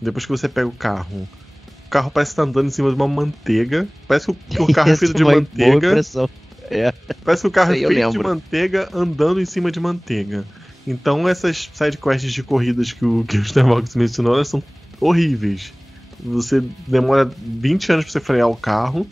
Depois que você pega o carro, carro parece estar andando em cima de uma manteiga. Parece que o, carro é feito de manteiga. É. Parece que o carro é feito lembro. de manteiga andando em cima de manteiga. Então essas sidequests de corridas que o, que o Starbucks mencionou, elas são horríveis. Você demora 20 anos para você frear o carro.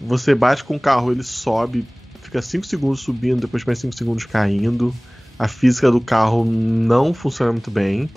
Você bate com o carro, ele sobe, fica 5 segundos subindo, depois mais 5 segundos caindo. A física do carro não funciona muito bem.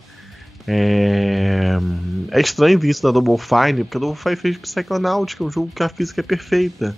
É, é estranho isso na Double Fine, porque a Double Fine fez Psychonautica, um jogo que a física é perfeita.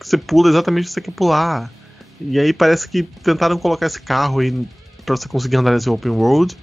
Você pula exatamente o que você quer pular. E aí parece que tentaram colocar esse carro aí para você conseguir andar nesse open world.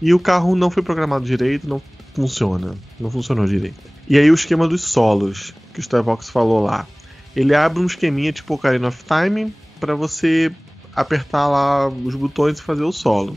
E o carro não foi programado direito, não funciona. Não funcionou direito. E aí o esquema dos solos, que o Starvox falou lá. Ele abre um esqueminha tipo Ocarina of Time para você apertar lá os botões e fazer o solo.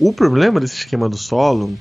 O problema desse esquema do solo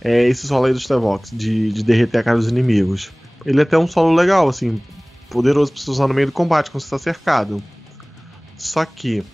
é esse solo aí do Starvox, de, de derreter a cara dos inimigos. Ele é até um solo legal, assim, poderoso pra você usar no meio do combate quando você está cercado. Só que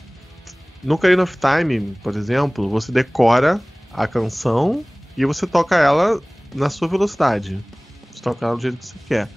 no Ocarina of Time, por exemplo, você decora a canção e você toca ela na sua velocidade. Você toca ela do jeito que você quer.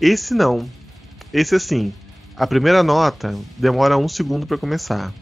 Esse não. Esse assim, a primeira nota demora um segundo para começar.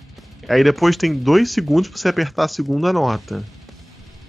Aí depois tem dois segundos para você apertar a segunda nota.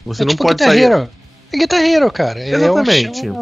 Você é não tipo pode sair. É guitarreiro, cara. Exatamente. É um...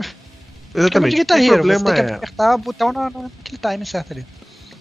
Exatamente. De guitarreiro. O problema você tem que é apertar o botão naquele time certo ali.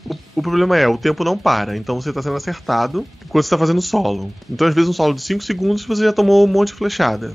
O, o, problema é, o tempo não para, então você está sendo acertado enquanto você tá fazendo solo. Então, às vezes, um solo de 5 segundos você já tomou um monte de flechada.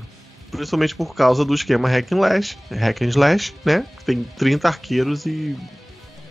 Principalmente por causa do esquema hack and slash, hack and slash, né? Que tem 30 arqueiros e,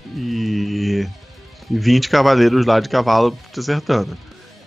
e 20 cavaleiros lá de cavalo te acertando.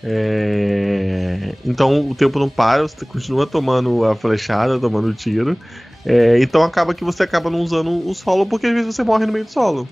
É... Então o tempo não para, você continua tomando a flechada, tomando o tiro. É... Então acaba que você acaba não usando o solo, porque às vezes você morre no meio do solo.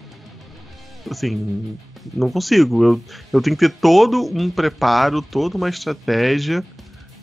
Assim, não consigo. Eu, eu tenho que ter todo um preparo, toda uma estratégia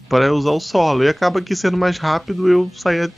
para usar o solo. E acaba que sendo mais rápido eu saia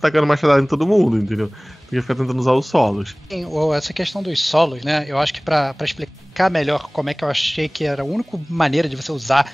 tacando machadada em todo mundo, entendeu? Tem que ficar tentando usar os solos. Sim, essa questão dos solos, né? Eu acho que para explicar melhor como é que eu achei que era a única maneira de você usar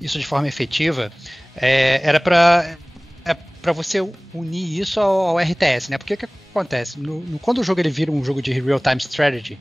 isso de forma efetiva, é, era para é para você unir isso ao, ao, RTS, né? Porque o que acontece? No, no, quando o jogo ele vira um jogo de real-time strategy,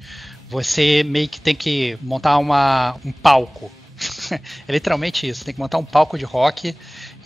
você meio que tem que montar uma, um palco. é literalmente isso, tem que montar um palco de rock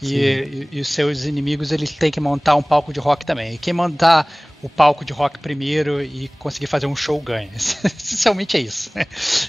e, e, e, os seus inimigos eles têm que montar um palco de rock também. E quem montar o palco de rock primeiro e conseguir fazer um show ganha. Essencialmente é isso.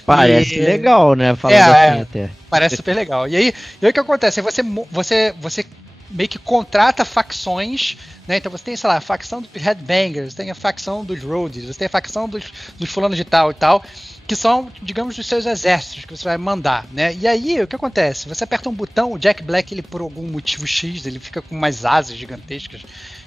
Parece e, legal, né? Falando é, assim é, até. Parece super legal. E aí, e aí o que acontece? Você, você, você meio que contrata facções, né? Então você tem, sei lá, a facção dos Headbangers, tem a facção dos Roadies, você tem a facção dos, dos fulanos de tal e tal, que são, digamos, dos seus exércitos que você vai mandar, né? E aí, o que acontece? Você aperta um botão, o Jack Black, ele por algum motivo X, ele fica com umas asas gigantescas,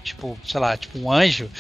tipo, sei lá, tipo um anjo,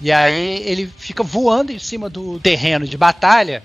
e aí ele fica voando em cima do terreno de batalha,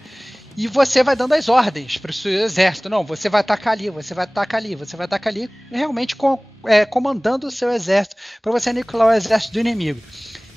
e você vai dando as ordens para o seu exército. Não, você vai atacar ali, você vai atacar ali, você vai atacar ali, realmente com, é, comandando o seu exército para você aniquilar o exército do inimigo.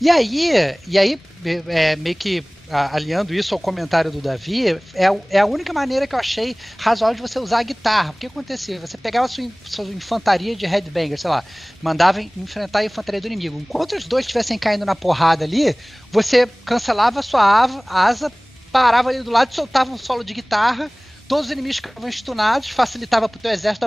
E aí, e aí é, meio que aliando isso ao comentário do Davi, é, é, a única maneira que eu achei razoável de você usar a guitarra. Porque acontecia? Você pegava sua, sua infantaria de headbanger, sei lá, mandava enfrentar a infantaria do inimigo. Enquanto os dois estivessem caindo na porrada ali, você cancelava sua asa, parava ali do lado, soltava um solo de guitarra, todos os inimigos ficavam stunados, facilitava pro teu exército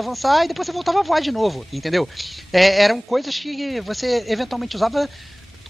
avançar e depois você voltava a voar de novo, entendeu? É, eram coisas que você eventualmente usava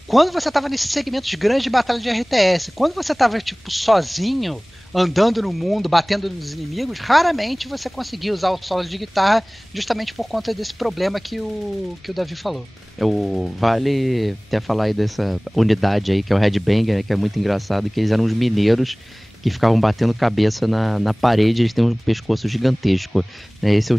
quando você tava nesses segmentos grandes de batalha de RTS. Quando você tava, tipo, sozinho, andando no mundo, batendo nos inimigos, raramente você conseguia usar o solo de guitarra justamente por conta desse problema que o, que o Davi falou. O, vale até falar aí dessa unidade aí, que é o Headbanger, né, que é muito engraçado, que eles eram os mineiros que ficavam batendo cabeça na, na parede, eles têm um pescoço gigantesco. Né? Esse é o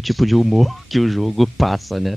tipo de humor que o jogo passa, né?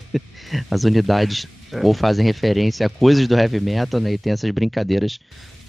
As unidades é. ou fazem referência a coisas do heavy metal, né? E tem essas brincadeiras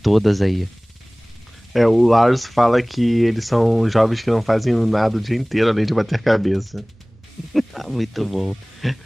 todas aí. É, o Lars fala que eles são jovens que não fazem nada o dia inteiro além de bater cabeça. Muito bom.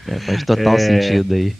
É, faz total é... sentido aí.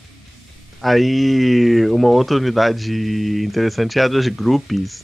Aí, uma outra unidade interessante é a das groupies,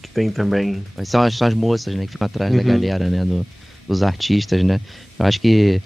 que tem também. São as, são as moças, né, que ficam atrás uhum. da galera, né, do, dos artistas, né. Eu acho que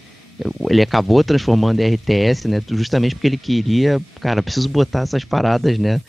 ele acabou transformando em RTS, né, justamente porque ele queria, cara, preciso botar essas paradas, né,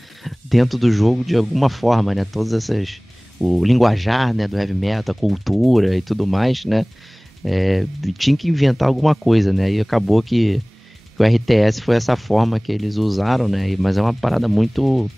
dentro do jogo de alguma forma, né, todas essas o linguajar né, do heavy metal, a cultura e tudo mais, né? É, tinha que inventar alguma coisa, né? E acabou que, que, o RTS foi essa forma que eles usaram, né? Mas é uma parada muito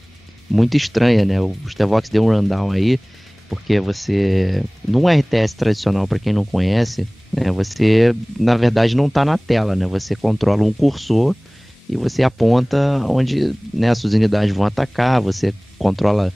muito estranha, né? O Stevox deu um rundown aí, porque você num RTS tradicional, para quem não conhece, né? Você na verdade não está na tela, né? Você controla um cursor e você aponta onde né, as suas unidades vão atacar, você controla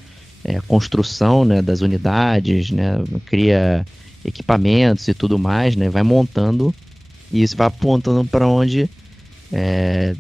é, construção né, das unidades, né, cria equipamentos e tudo mais, né, vai montando e isso vai apontando para onde é,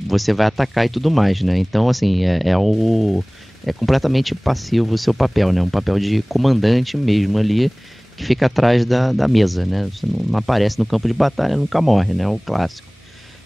você vai atacar e tudo mais, né? Então, assim, é, é, o é completamente passivo o seu papel, né? Um papel de comandante mesmo ali que fica atrás da, da mesa, né? Você não, não aparece no campo de batalha, nunca morre, né? O clássico.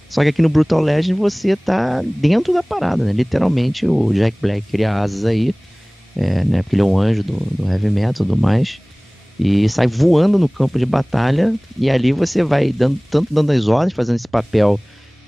Só que aqui no Brutal Legend você tá dentro da parada, né? Literalmente o Jack Black cria asas aí é, né, porque ele é um anjo do, do heavy metal e tudo mais, e sai voando no campo de batalha, e ali você vai dando tanto dando as ordens, fazendo esse papel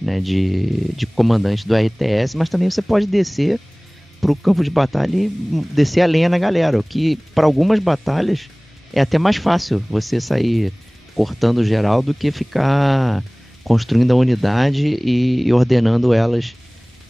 né, de, de comandante do RTS, mas também você pode descer para o campo de batalha e descer a lenha na galera, o que para algumas batalhas é até mais fácil você sair cortando geral do que ficar construindo a unidade e, e ordenando elas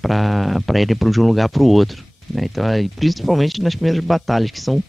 para irem para um lugar para o outro. Né? Então, é, principalmente nas primeiras batalhas, que são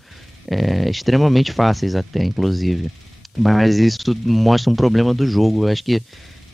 é, extremamente fáceis até, inclusive. Mas isso mostra um problema do jogo. Eu acho que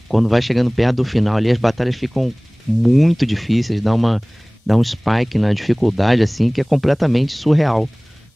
quando vai chegando perto do final ali, as batalhas ficam muito difíceis, dá, uma, dá um spike na dificuldade, assim, que é completamente surreal.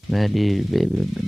Né? Ele,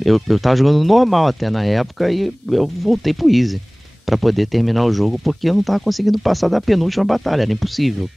eu, eu tava jogando normal até na época e eu voltei pro Easy para poder terminar o jogo porque eu não tava conseguindo passar da penúltima batalha, era impossível.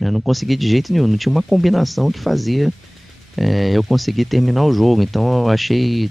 Eu não consegui de jeito nenhum, não tinha uma combinação que fazia é, eu conseguir terminar o jogo. Então eu achei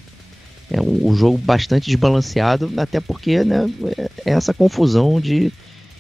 é, o, o jogo bastante desbalanceado, até porque né, é, é essa confusão de,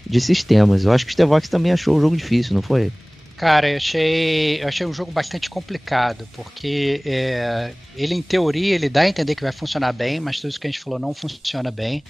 de sistemas. Eu acho que o Stevox também achou o jogo difícil, não foi? Cara, eu achei, eu achei um jogo bastante complicado, porque é, ele, em teoria, ele dá a entender que vai funcionar bem, mas tudo isso que a gente falou não funciona bem.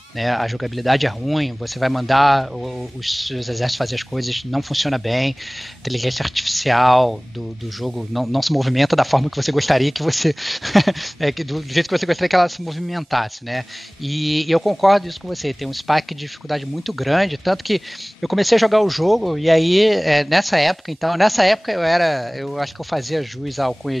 Né, a jogabilidade é ruim, você vai mandar os seus exércitos fazer as coisas, não funciona bem, a inteligência artificial do, do jogo não, não se movimenta da forma que você gostaria que você. é, do, jeito que você gostaria que ela se movimentasse, né? E, e, eu concordo isso com você, tem um spike de dificuldade muito grande, tanto que eu comecei a jogar o jogo e aí, é, nessa época, então, nessa época eu era. Eu acho que eu fazia jus ao cunha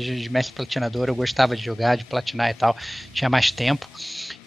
de, de mestre platinador, eu gostava de jogar, de platinar e tal, tinha mais tempo.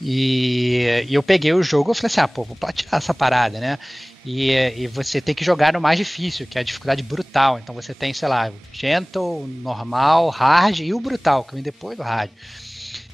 E, e, eu peguei o jogo e falei assim, ah, pô, vou platinar essa parada, né? E, e, você tem que jogar no mais difícil, que é a dificuldade brutal. Então você tem, sei lá, gentle, normal, hard e o brutal, que vem depois do hard.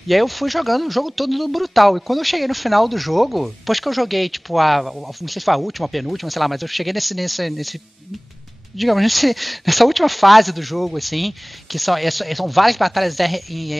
E aí eu fui jogando o jogo todo no brutal. E quando eu cheguei no final do jogo, depois que eu joguei, tipo, a. Não sei se foi a última, a penúltima, sei lá, mas eu cheguei nesse. nesse, nesse digamos, nesse, nessa última fase do jogo, assim, que são, é, são várias batalhas de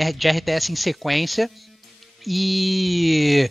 RTS em sequência e.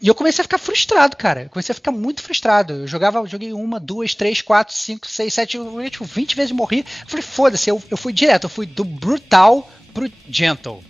E eu comecei a ficar frustrado, cara. Eu comecei a ficar muito frustrado. Eu jogava, joguei uma, duas, três, quatro, cinco, seis, sete, eu, tipo, 20 vezes morri. Eu falei, foda-se, eu, eu fui direto, eu fui do brutal pro gentle.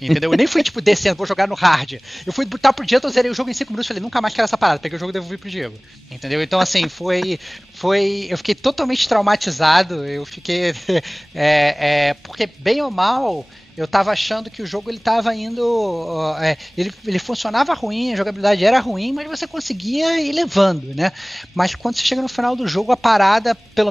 Entendeu? Eu nem fui, tipo, descendo, vou jogar no hard. Eu fui brutal pro gentle, zerei o jogo em 5 minutos falei, nunca mais quero essa parada. Peguei o jogo e devolvi pro Diego. Entendeu? Então, assim, foi. foi eu fiquei totalmente traumatizado. Eu fiquei. É, é, porque, bem ou mal eu tava achando que o jogo ele tava indo. É, ele, ele funcionava ruim, a jogabilidade era ruim, mas você conseguia ir levando, né? Mas quando você chega no final do jogo, a parada, pelo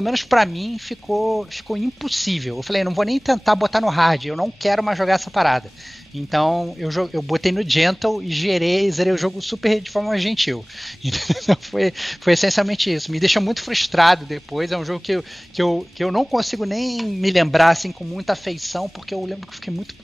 menos para mim, ficou, ficou impossível. Eu falei, não vou nem tentar botar no hard, eu não quero mais jogar essa parada. Então eu, eu botei no Gentle e gerei, zerei o jogo super de forma gentil. Então foi, foi essencialmente isso. Me deixa muito frustrado depois. É um jogo que eu, que, eu, que eu não consigo nem me lembrar assim com muita afeição, porque eu lembro que eu fiquei muito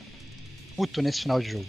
puto nesse final de jogo.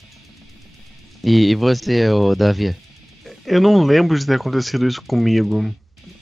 E, e você, Davi? Eu não lembro de ter acontecido isso comigo.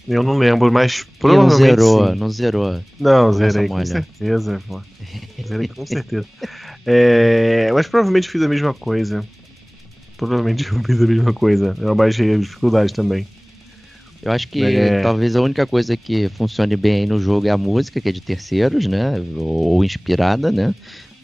Eu não lembro, mas provavelmente. não zerou, sim. não zerou. Não, zerei com certeza, pô. Zerei com certeza. É, mas provavelmente fiz a mesma coisa. Provavelmente eu fiz a mesma coisa. Eu baixei a dificuldade também. Eu acho que é... talvez a única coisa que funcione bem aí no jogo é a música, que é de terceiros, né? Ou, inspirada, né?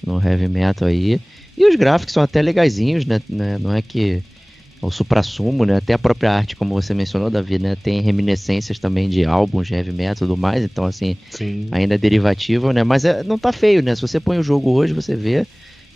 No heavy metal aí. E os gráficos são até legaisinhos, né? né? Não é que o supra-sumo, né? Até a própria arte, como você mencionou, Davi, né? Tem reminiscências também de álbuns de heavy metal e tudo mais, então assim, Sim. ainda é derivativo, né? Mas é, não tá feio, né? Se você põe o jogo hoje, você vê.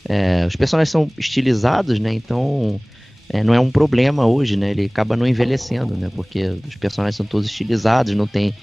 É, os personagens são estilizados, né? Então é, não é um problema hoje, né? Ele acaba não envelhecendo, né? Porque os personagens são todos estilizados, não tem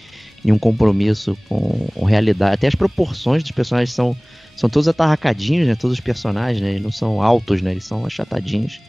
nenhum compromisso com, com realidade. Até as proporções dos personagens são, são todos atarracadinhos, né? Todos os personagens, né? Eles não são altos, né? Eles são achatadinhos.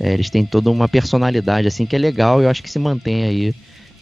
É, eles têm toda uma personalidade assim que é legal e eu acho que se mantém aí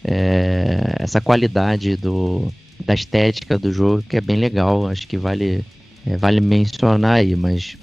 é, essa qualidade do, da estética do jogo que é bem legal. Acho que vale, é, vale mencionar aí, mas.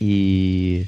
E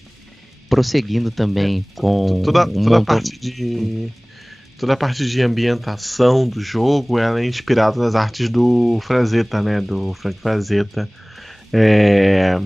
prosseguindo também com. Toda, um toda a parte de. Toda a parte de ambientação do jogo ela é inspirada nas artes do Frazetta, né? Do Frank Frazetta. É,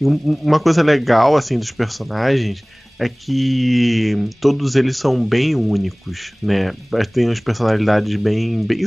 uma coisa legal assim dos personagens é que todos eles são bem únicos, né? Tem umas personalidades bem. bem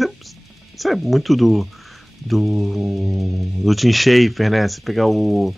isso é muito do. do. do Tim Schafer, né? Se pegar o.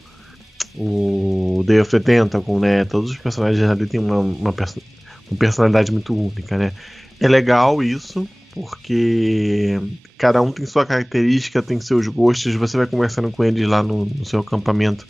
o Day of the Tentacle, né? Todos os personagens ali têm uma, uma, perso uma personalidade muito única, né? É legal isso, porque cada um tem sua característica, tem seus gostos, você vai conversando com eles lá no, no seu acampamento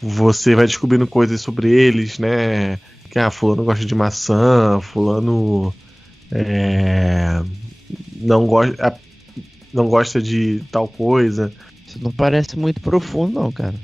você vai descobrindo coisas sobre eles, né? Que ah, fulano gosta de maçã, fulano é, não gosta não gosta de tal coisa. Isso não parece muito profundo, não, cara.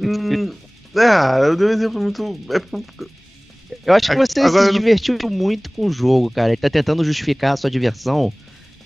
hum, é, eu dei um exemplo muito. É, eu acho que você Agora, se divertiu muito com o jogo, cara. Ele tá tentando justificar a sua diversão,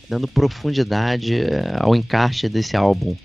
dando profundidade é, ao encaixe desse álbum.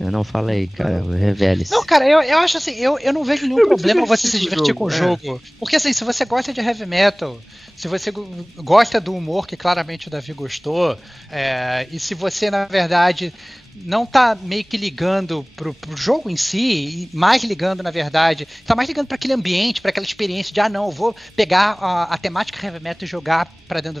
Eu não falei, cara, revele-se. Não, cara, eu, eu acho assim, eu, eu não vejo nenhum eu problema você se divertir com o jogo. jogo. Porque assim, se você gosta de heavy metal, se você gosta do humor que claramente o Davi gostou, é, e se você, na verdade, não tá meio que ligando pro, pro jogo em si, e mais ligando, na verdade, tá mais ligando para aquele ambiente, para aquela experiência de, ah, não, eu vou pegar a, a, temática heavy metal e jogar para dentro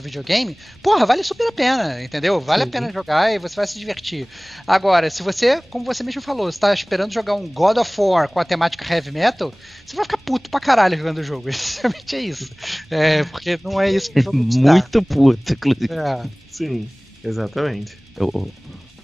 do videogame, porra, vale super a pena, entendeu? Vale Sim. a pena jogar e você vai se divertir. Agora, se você, como você mesmo falou, está esperando jogar um God of War com a temática heavy metal, você vai ficar puto pra caralho jogando o jogo. Essencialmente é isso. É, porque não é isso que o jogo Muito puto, inclusive. É. Sim, exatamente. Eu,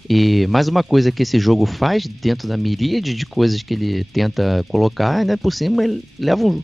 e mais uma coisa que esse jogo faz dentro da miríade de coisas que ele tenta colocar, né? Por cima ele leva um,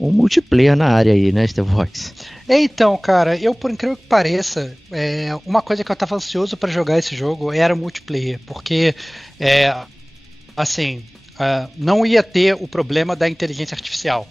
um multiplayer na área aí, né, Stevox? Então, cara, eu por incrível que pareça, é, uma coisa que eu tava ansioso para jogar esse jogo era o multiplayer, porque é, assim, uh, não ia ter o problema da inteligência artificial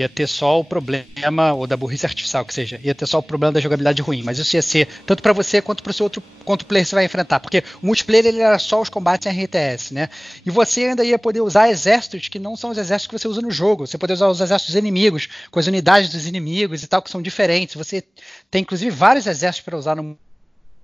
ia ter só o problema, ou da burrice artificial, que seja, ia ter só o problema da jogabilidade ruim, mas isso ia ser tanto para você quanto para o seu outro quanto player você vai enfrentar, porque o multiplayer ele era só os combates em RTS, né? E você ainda ia poder usar exércitos que não são os exércitos que você usa no jogo, você poder usar os exércitos inimigos, com as unidades dos inimigos e tal, que são diferentes, você tem inclusive vários exércitos para usar no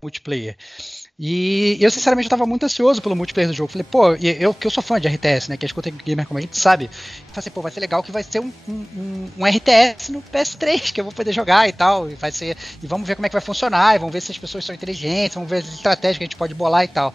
multiplayer. E eu, sinceramente, estava muito ansioso pelo multiplayer do jogo. Falei, pô, eu que eu sou fã de RTS, né? Que a gente gamer como a gente sabe. Falei assim, pô, vai ser legal que vai ser um, um, um, RTS no PS3 que eu vou poder jogar e tal. E vai ser. E vamos ver como é que vai funcionar. E vamos ver se as pessoas são inteligentes, vamos ver as estratégias que a gente pode bolar e tal.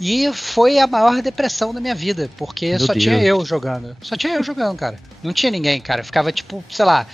E foi a maior depressão da minha vida, porque Meu só Deus. tinha eu jogando. Só tinha eu jogando, cara. Não tinha ninguém, cara. Ficava tipo, sei lá,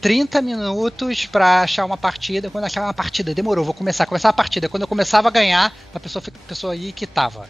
30 minutos para achar uma partida. Quando achava uma partida, demorou, vou começar. Começar a partida. Quando eu começava a ganhar, a pessoa, a pessoa aí que tava.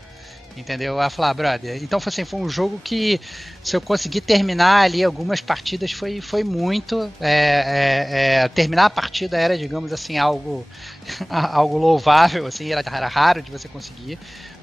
entendeu? A falar, brother. Então foi assim, foi um jogo que se eu conseguir terminar ali algumas partidas foi, foi muito. É, é, é, terminar a partida era, digamos assim, algo algo louvável, assim, era, era raro de você conseguir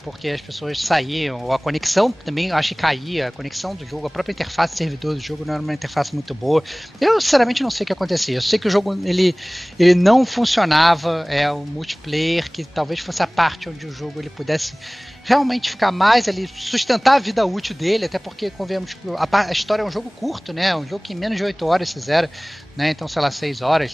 porque as pessoas saíam, ou a conexão também acho que caía, a conexão do jogo, a própria interface de servidor do jogo não era uma interface muito boa. Eu sinceramente não sei o que acontecia. Eu sei que o jogo ele, ele não funcionava, é o multiplayer que talvez fosse a parte onde o jogo ele pudesse realmente ficar mais ali, sustentar a vida útil dele, até porque, convenhamos, a, a história é um jogo curto, né? Um jogo que em menos de 8 horas se zera, né? Então, sei lá, 6 horas,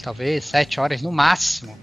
talvez, 7 horas no máximo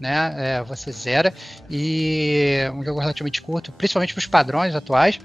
né? É, você zera e um jogo relativamente curto, principalmente para os padrões atuais.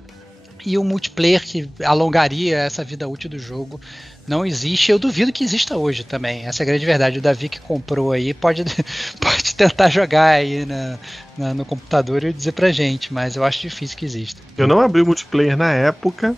E o multiplayer que alongaria essa vida útil do jogo não existe. Eu duvido que exista hoje também. Essa é a grande verdade. O Davi que comprou aí pode, pode tentar jogar aí na, na, no computador e dizer pra gente, mas eu acho difícil que exista. Eu não abri o multiplayer na época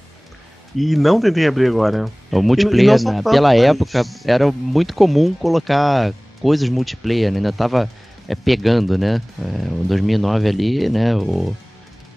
e não tentei abrir agora. O multiplayer, e, e né, pela época, era muito comum colocar coisas multiplayer, né? Ainda tava é, pegando, né? É, 2009 ali, né? O,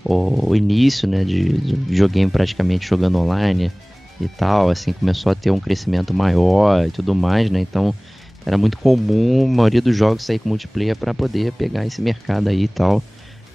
o, o, início, né? De, de videogame praticamente jogando online e tal, assim, começou a ter um crescimento maior e tudo mais, né? Então era muito comum a maioria dos jogos sair com multiplayer para poder pegar esse mercado aí e tal.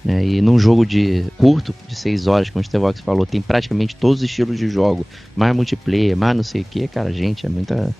Né? E num jogo de curto, de 6 horas, como o Stevox falou, tem praticamente todos os estilos de jogo, mais multiplayer, mais não sei o que, cara, gente, é muita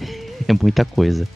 é muita coisa.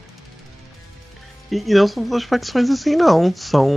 E, e, não são todas as facções assim, não. São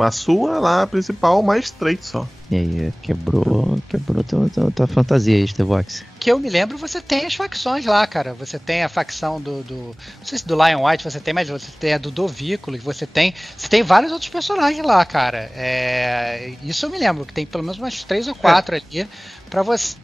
a sua lá, a principal, mais três só. E aí, quebrou, quebrou tua, tua, tua fantasia aí, Stevox. Que eu me lembro, você tem as facções lá, cara. Você tem a facção do. do não sei se do Lion White você tem, mas você tem a do Dovículo, você tem. Você tem vários outros personagens lá, cara. É, isso eu me lembro, que tem pelo menos umas três ou quatro é. ali pra você.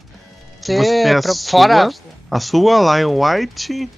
você pra, sua, fora. A sua, Lion White,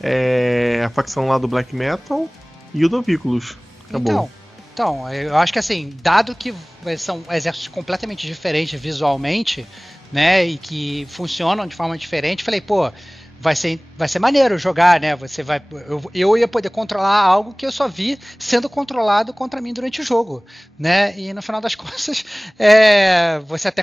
é, a facção lá do Black Metal e o Dovículos. Acabou. Então, então, eu acho que assim, dado que são exércitos completamente diferentes visualmente, né, e que funcionam de forma diferente, falei, pô, vai ser, vai ser maneiro jogar, né? Você vai, eu, eu ia poder controlar algo que eu só vi sendo controlado contra mim durante o jogo, né? E no final das contas, é, você até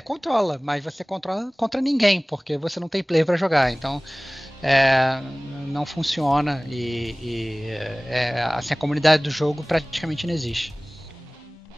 controla, mas você controla contra ninguém, porque você não tem player para jogar. Então, é, não funciona e, e é, assim, a comunidade do jogo praticamente não existe.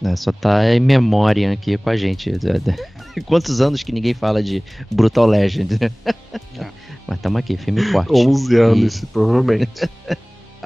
É, só tá em memória aqui com a gente. Quantos anos que ninguém fala de Brutal Legend? É. Mas estamos aqui, filme forte. 11 anos, e... provavelmente.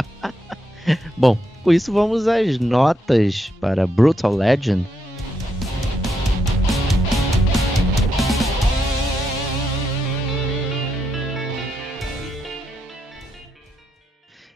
Bom, com isso vamos às notas para Brutal Legend.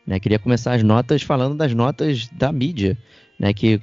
Né, queria começar as notas falando das notas da mídia, né, que,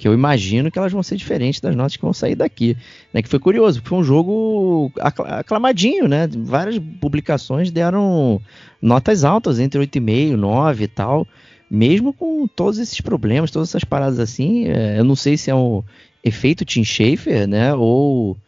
que eu imagino que elas vão ser diferentes das notas que vão sair daqui. Né, que foi curioso, foi um jogo aclamadinho, né? Várias publicações deram notas altas, entre 8,5 9 e tal. Mesmo com todos esses problemas, todas essas paradas assim, é, eu não sei se é um efeito Tim Schafer, né? Ou.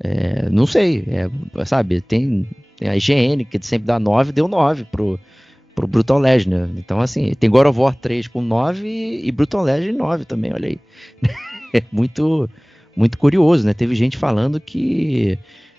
É, não sei, é, sabe? Tem, tem a IGN, que sempre dá 9, deu 9 pro, pro Brutal Legend. Né? Então, assim, tem God of War 3 com 9 e Brutal Legend 9 também, olha aí. é muito, muito curioso, né? Teve gente falando que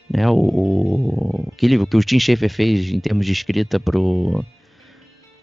né, o, o, que, que o Tim Schafer fez em termos de escrita pro,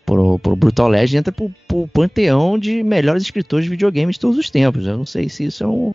pro, pro Brutal Legend entra pro, pro panteão de melhores escritores de videogames de todos os tempos. Eu não sei se isso é um,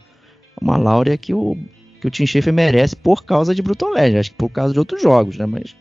uma laurea que o, que o Tim Schafer merece por causa de Brutal Legend. Acho que por causa de outros jogos, né? Mas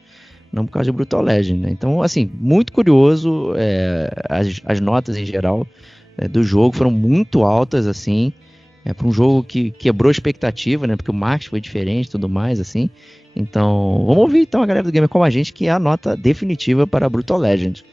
não por causa de Brutal Legend. Né? Então, assim, muito curioso. É, as, as notas em geral é, do jogo foram muito altas, assim. É, para um jogo que quebrou expectativa, né? Porque o marketing foi diferente e tudo mais, assim. Então, vamos ouvir então a galera do Gamer como a gente, que é a nota definitiva para Brutal Legend.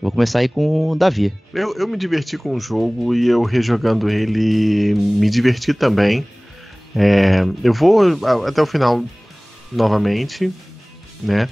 Vou começar aí com o Davi. Eu, eu me diverti com o jogo e eu rejogando ele me diverti também. É, eu vou até o final novamente, né?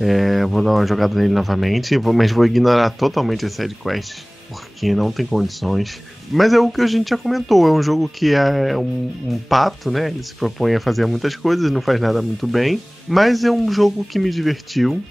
É, vou dar uma jogada nele novamente, vou, mas vou ignorar totalmente as sidequests, porque não tem condições. Mas é o que a gente já comentou, é um jogo que é um, um, pato, né? Ele se propõe a fazer muitas coisas, não faz nada muito bem. Mas é um jogo que me divertiu.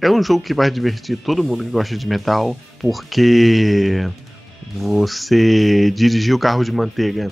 É um jogo que vai divertir todo mundo que gosta de metal, porque você dirigir o carro de manteiga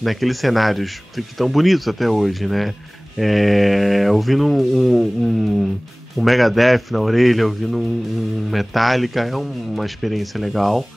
naqueles cenários que estão bonitos até hoje, né? É, ouvindo um, um, um, Megadeth na orelha, ouvindo um, um Metallica, é uma experiência legal.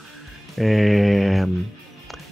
É,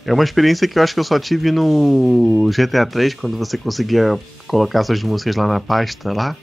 é uma experiência que eu acho que eu só tive no GTA 3, quando você conseguia colocar suas músicas lá na pasta lá,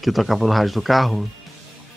que tocava no rádio do carro. Não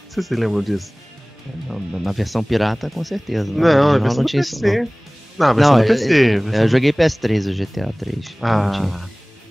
sei se você lembra disso. Na, na versão pirata, com certeza. Não, não na versão não tinha PC. Isso, não. não, versão não, do PC. Eu, eu, joguei PS3 o GTA 3. Ah.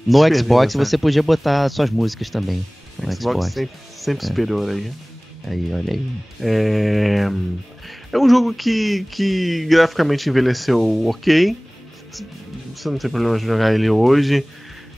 No Xbox você podia botar suas músicas também. No Xbox, Xbox. sempre, sempre é. superior aí. Aí, olha aí. É, é um jogo que, que graficamente envelheceu ok. Você não tem problema de jogar ele hoje.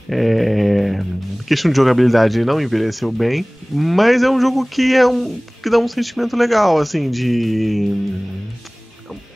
É... questão de jogabilidade não envelheceu bem, mas é um jogo que é um que dá um sentimento legal assim de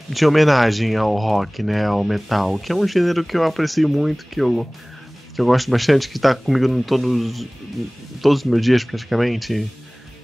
de homenagem ao rock, né, ao metal, que é um gênero que eu aprecio muito, que eu que eu gosto bastante, que está comigo em todos, todos os meus dias praticamente.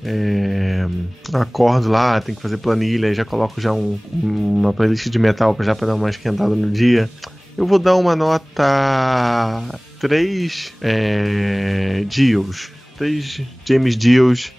É, acordo lá, tem que fazer planilha, já coloco já um, uma playlist de metal já para dar uma esquentada no dia. Eu vou dar uma nota 3 é, Deals. 3 James Deals.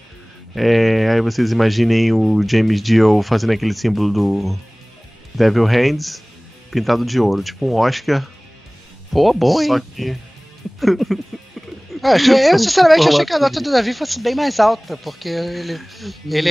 É, aí vocês imaginem o James Deal fazendo aquele símbolo do Devil Hands pintado de ouro, tipo um Oscar. Pô, bom, hein? Só que eu, achei, eu, sinceramente achei que a nota do Davi fosse bem mais alta, porque ele, ele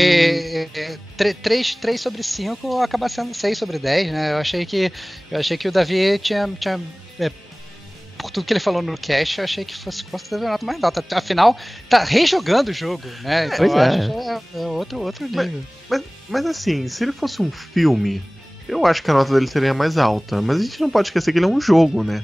é, 3, 3 sobre 5 acaba sendo 6 sobre 10, né? Eu achei que, eu achei que o Davi tinha. tinha é, por tudo que ele falou no cast, eu achei que fosse, uma nota mais alta. Afinal, tá rejogando o jogo, né? Então pois é. é. é, outro, outro nível. Mas, mas, mas assim, se ele fosse um filme, eu acho que a nota dele seria mais alta. Mas a gente não pode esquecer que ele é um jogo, né?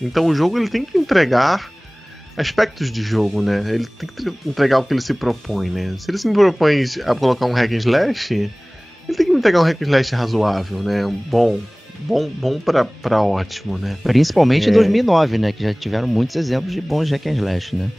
Então o jogo ele tem que entregar aspectos de jogo, né? Ele tem que entregar o que ele se propõe, né? Se ele se propõe a colocar um hack and slash, ele tem que entregar um hack and slash razoável, né? Um bom, bom, bom para ótimo, né? Principalmente é... em 2009, né? Que já tiveram muitos exemplos de bons hack and slash, né?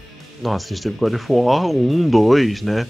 Nossa, a gente teve God of War 1, 2, né?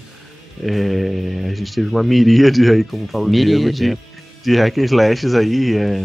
É... a gente teve uma miríade aí, como fala o Diego, de, é. de hack and slashes aí. É...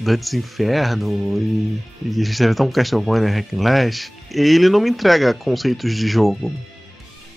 Dantes Inferno e, e a gente teve até um Castlevania Hack and Slash. Ele não me entrega conceitos de jogo.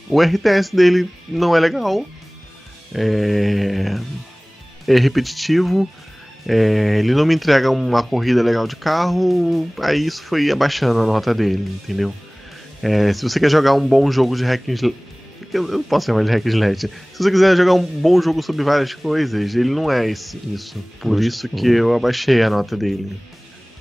O RTS dele não é legal. É, é repetitivo. É... ele não me entrega uma corrida legal de carro. Aí isso foi abaixando a nota dele, entendeu? É, se você quer jogar um bom jogo de hack and slash, eu não posso chamar de hack slash. Se você quiser jogar um bom jogo sobre várias coisas, ele não é isso. Por isso que eu abaixei a nota dele.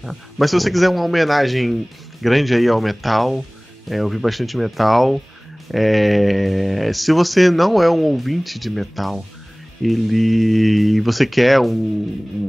Tá? Mas se você quiser uma homenagem grande aí ao metal, é, eu vi bastante metal. É, se você não é um ouvinte de metal, ele você quer um, um,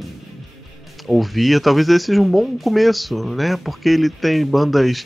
ouvir, talvez esse seja um bom começo, né? Porque ele tem bandas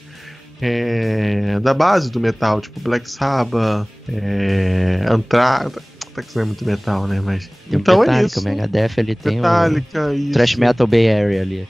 é, da base do metal, tipo Black Sabbath, é, Anthrax. Anthrax não é muito metal, né? Mas. Tem então é Metallica, é isso. O Megadeth ele tem Metallica, o isso. Thrash Metal Bay Area ali.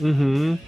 Uhum.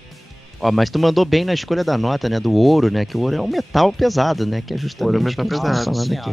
Ó, mas tu mandou bem na escolha da nota, né? Do ouro, né? Que o ouro é um metal pesado, né? Que é justamente ouro é metal pesado. Falando aqui.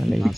Olha aí.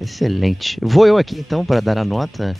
Excelente. Vou eu aqui então para dar a nota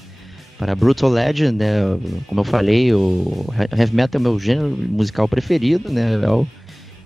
para Brutal Legend, né? Como eu falei, o heavy metal é o meu gênero musical preferido, né? É o,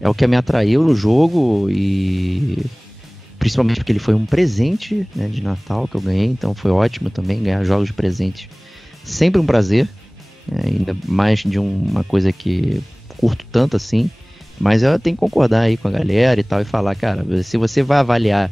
é o que me atraiu no jogo e principalmente porque ele foi um presente né, de Natal que eu ganhei, então foi ótimo também ganhar jogos de presente. Sempre um prazer, né, ainda mais de uma coisa que curto tanto assim. Mas eu tenho que concordar aí com a galera e tal e falar, cara, se você vai avaliar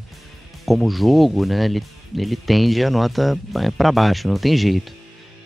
como jogo, né, ele ele tende a nota para baixo, não tem jeito.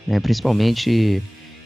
Né? Principalmente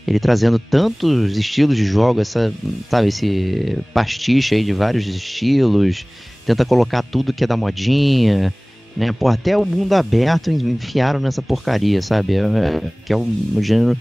ele trazendo tantos estilos de jogo, essa, sabe, esse pastiche aí de vários estilos, tenta colocar tudo que é da modinha, né? Pô, até o mundo aberto enfiaram nessa porcaria, sabe? É, é que é o, o gênero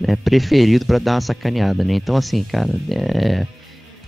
né, preferido para dar uma sacaneada, né? Então, assim, cara, é,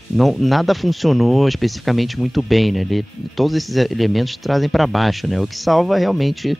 não, nada funcionou especificamente muito bem, né? Ele, todos esses elementos trazem para baixo, né? O que salva realmente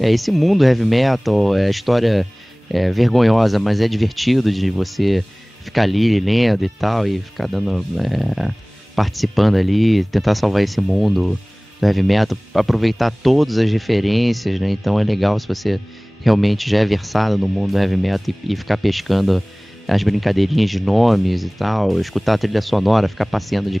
é esse mundo heavy metal, é a história é, vergonhosa, mas é divertido de você ficar ali lendo e tal e ficar dando é, participando ali, tentar salvar esse mundo do heavy metal, aproveitar todas as referências, né? Então é legal se você realmente já é versado no mundo do heavy metal e, e ficar pescando as brincadeirinhas de nomes e tal, escutar a trilha sonora, ficar passeando de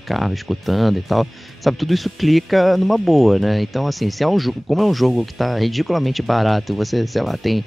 carro, escutando e tal. Sabe, tudo isso clica numa boa, né? Então, assim, se é um jogo, como é um jogo que tá ridiculamente barato, você, sei lá, tem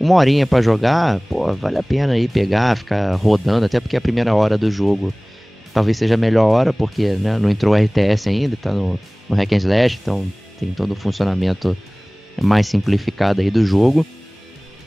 uma horinha para jogar, pô, vale a pena aí pegar, ficar rodando, até porque a primeira hora do jogo talvez seja a melhor hora, porque né, não entrou RTS ainda, tá no, no Hack and Slash, então tem todo o funcionamento mais simplificado aí do jogo.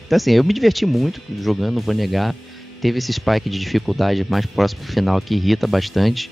Então assim, eu me diverti muito jogando, não vou negar. Teve esse spike de dificuldade mais próximo do final que irrita bastante.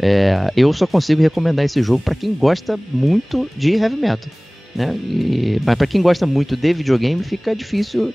É, eu só consigo recomendar esse jogo para quem gosta muito de heavy metal. Né? E, mas para quem gosta muito de videogame fica difícil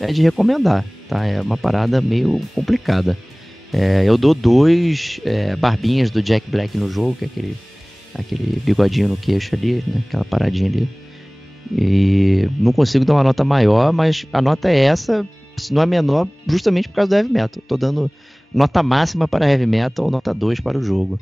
é, de recomendar, tá? É uma parada meio complicada. É, eu dou dois é, barbinhas do Jack Black no jogo, que é aquele, aquele bigodinho no queixo ali, né? aquela paradinha ali. E não consigo dar uma nota maior, mas a nota é essa, não é menor, justamente por causa do heavy metal. Tô dando nota máxima para heavy metal ou nota 2 para o jogo.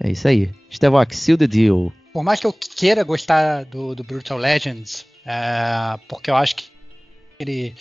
É isso aí. Stevok, seal the deal por mais que eu queira gostar do, do Brutal Legends, é, porque eu acho que ele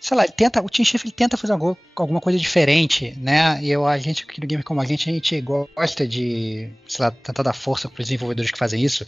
sei lá, ele tenta, o Tim Schafer tenta fazer alguma, coisa diferente, né? E eu, a gente aqui no Game como a gente, a gente gosta de, sei lá, tentar dar força para os desenvolvedores que fazem isso.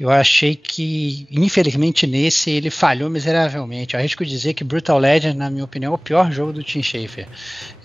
Eu achei que, infelizmente, nesse ele falhou miseravelmente. Eu arrisco dizer que Brutal Legend, na minha opinião, é o pior jogo do Tim Schafer.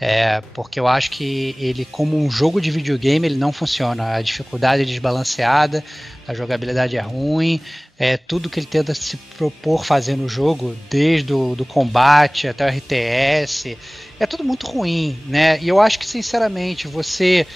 É, porque eu acho que ele, como um jogo de videogame, ele não funciona. A dificuldade é desbalanceada, a jogabilidade é ruim, é, tudo que ele tenta se propor fazer no jogo, desde o do combate até o RTS, é tudo muito ruim, né? E eu acho que, sinceramente, você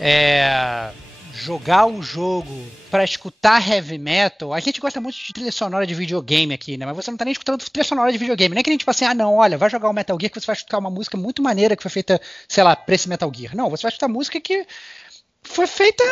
é, jogar um jogo para escutar heavy metal, a gente gosta muito de trilha sonora de videogame aqui, né? Mas você não tá nem escutando trilha sonora de videogame. É que a gente tipo assim, ah, não, olha, vai jogar o Metal Gear que você vai escutar uma música muito maneira que foi feita, sei lá, pra esse Metal Gear. Não, você vai escutar música que foi feita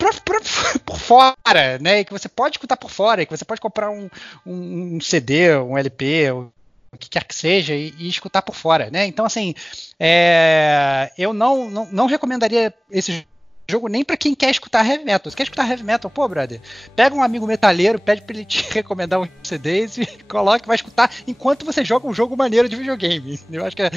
pra, pra, por fora, né? Que você pode escutar por fora, que você pode comprar um, um, um CD, um LP, o que quer que seja, e, e, escutar por fora, né? Então, assim, é, eu não, não, não recomendaria esse jogo nem para quem quer escutar heavy metal. Você quer escutar heavy metal? Pô, brother, pega um amigo metalheiro, pede pra ele te recomendar um CDs e coloca, vai escutar enquanto você joga um jogo maneiro de videogame. Eu acho que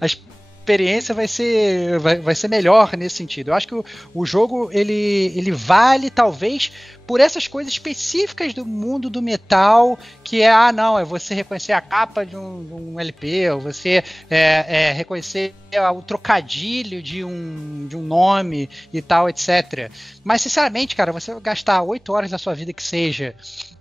as experiência vai ser, vai, vai ser melhor nesse sentido. Eu acho que o, o jogo ele, ele vale talvez por essas coisas específicas do mundo do metal, que é, ah, não, é você reconhecer a capa de um, de um LP, ou você é, é, reconhecer o trocadilho de um, de um nome e tal, etc. Mas, sinceramente, cara, você gastar oito horas da sua vida que seja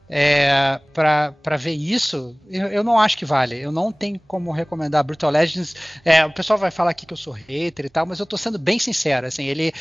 é, para ver isso, eu, eu, não acho que vale. Eu não tenho como recomendar Brutal Legends. É, o pessoal vai falar aqui que eu sou hater e tal, mas eu tô sendo bem sincero. Assim, ele,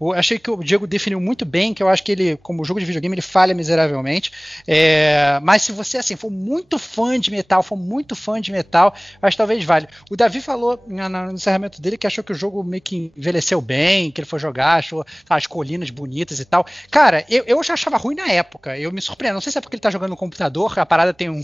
eu achei que o Diego definiu muito bem, que eu acho que ele, como jogo de videogame, ele falha miseravelmente. É, mas se você assim for muito fã de metal, for muito fã de metal, acho que talvez vale. O Davi falou no encerramento dele que achou que o jogo meio que envelheceu bem, que ele foi jogar, achou as colinas bonitas e tal. Cara, eu, eu já achava ruim na época. Eu me surpreendo. Não sei se é porque ele tá jogando no computador, a parada tem um,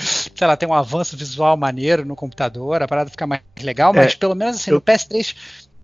sei lá, tem um avanço visual maneiro no computador, a parada fica mais legal, mas é, pelo menos assim, eu... no PS3,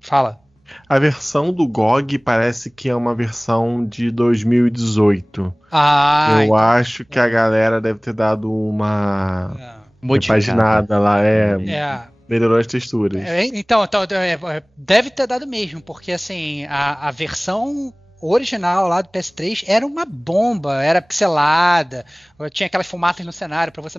fala. A versão do GOG parece que é uma versão de 2018. Ah, eu acho que a galera deve ter dado uma é. paginada lá, é, é. Melhorou as texturas. É, então, então é, deve ter dado mesmo, porque assim, a, a versão original lá do PS3 era uma bomba, era pixelada, tinha aquelas fumaças no cenário para você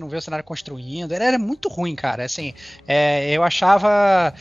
não ver o cenário construindo, era, era muito ruim, cara. Assim, é, eu achava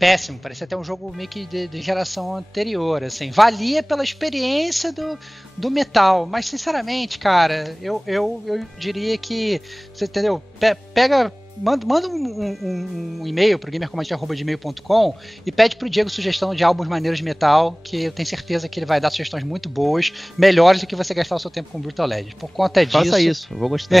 péssimo, parecia até um jogo meio que de, de, geração anterior, assim, valia pela experiência do, do metal, mas sinceramente, cara, eu, eu, eu diria que, você entendeu, Pe pega manda, manda um, um, um e-mail pro gamercommand.gmail.com e pede pro Diego sugestão de álbuns maneiros de metal, que eu tenho certeza que ele vai dar sugestões muito boas, melhores do que você gastar o seu tempo com Brutal Legend. Por conta disso. Faça isso, eu vou gostar. É,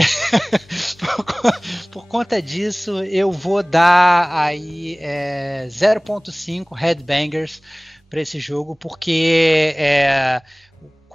por, por, conta disso, eu vou dar aí é, 0.5 Headbangers para esse jogo, porque é,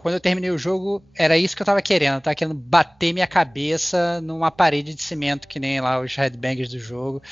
quando eu terminei o jogo, era isso que eu tava querendo. Eu tava querendo bater minha cabeça numa parede de cimento, que nem lá os headbangers do jogo,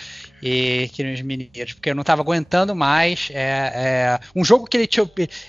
e que nem os mineiros, porque eu não tava aguentando mais. É, é um jogo que ele,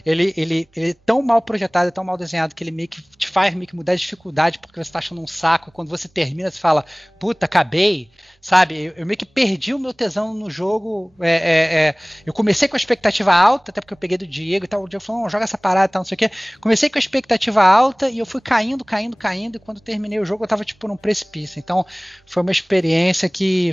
ele, ele, ele é tão mal projetado, é tão mal desenhado, que ele meio que te faz meio que mudar de dificuldade, porque você tá achando um saco. Quando você termina, você fala, puta, acabei sabe? Eu, eu, meio que perdi o meu tesão no jogo. É, é, é, eu comecei com a expectativa alta, até porque eu peguei do Diego e tal. O Diego falou: joga essa parada e tal, não sei o quê. Comecei com a expectativa alta e eu fui caindo, caindo, caindo. E quando terminei o jogo, eu tava tipo num precipício. Então foi uma experiência que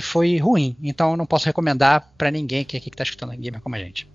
foi ruim. Então eu não posso recomendar para ninguém que aqui que tá escutando Gamer como a gente.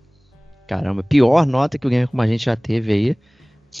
Caramba, pior nota que o Gamer como a gente já teve aí.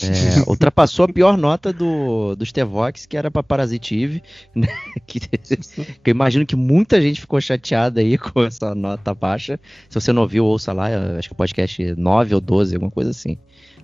É, ultrapassou a pior nota do, do Stevox, que era para Parasite Eve, né? que, que, eu imagino que muita gente ficou chateada aí com essa nota baixa. Se você não ouviu, ouça lá, acho que o podcast 9 ou 12, alguma coisa assim,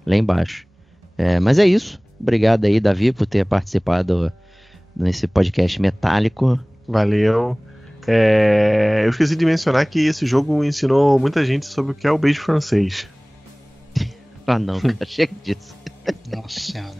lá embaixo. É, mas é isso. Obrigado aí, Davi, por ter participado nesse podcast metálico. Valeu. É, eu esqueci de mencionar que esse jogo ensinou muita gente sobre o que é o beijo francês. ah não, cara, chega disso. Nossa senhora.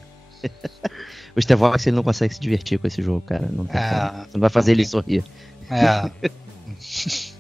o Stevox ele não consegue se divertir com esse jogo, cara. Não, é, não vai fazer ele sorrir. É.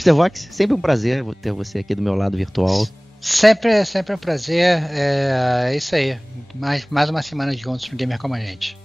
Stevox, sempre um prazer ter você aqui do meu lado virtual. Sempre, sempre um prazer. É, é isso aí. Mais, mais uma semana de juntos no Gamer como a gente.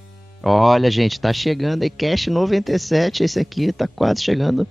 Olha, gente, tá chegando aí Cast 97. Esse aqui tá quase chegando.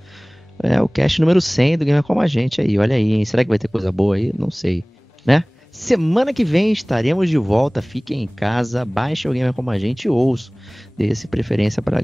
É o cast número 100 do Gamer como a gente aí. Olha aí, hein? Será que vai ter coisa boa aí? Não sei, né? Semana que vem estaremos de volta. Fiquem em casa, baixe o Gamer como a gente e ouço. Dê-se preferência para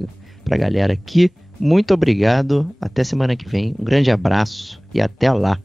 a galera aqui. Muito obrigado. Até semana que vem. Um grande abraço e até lá.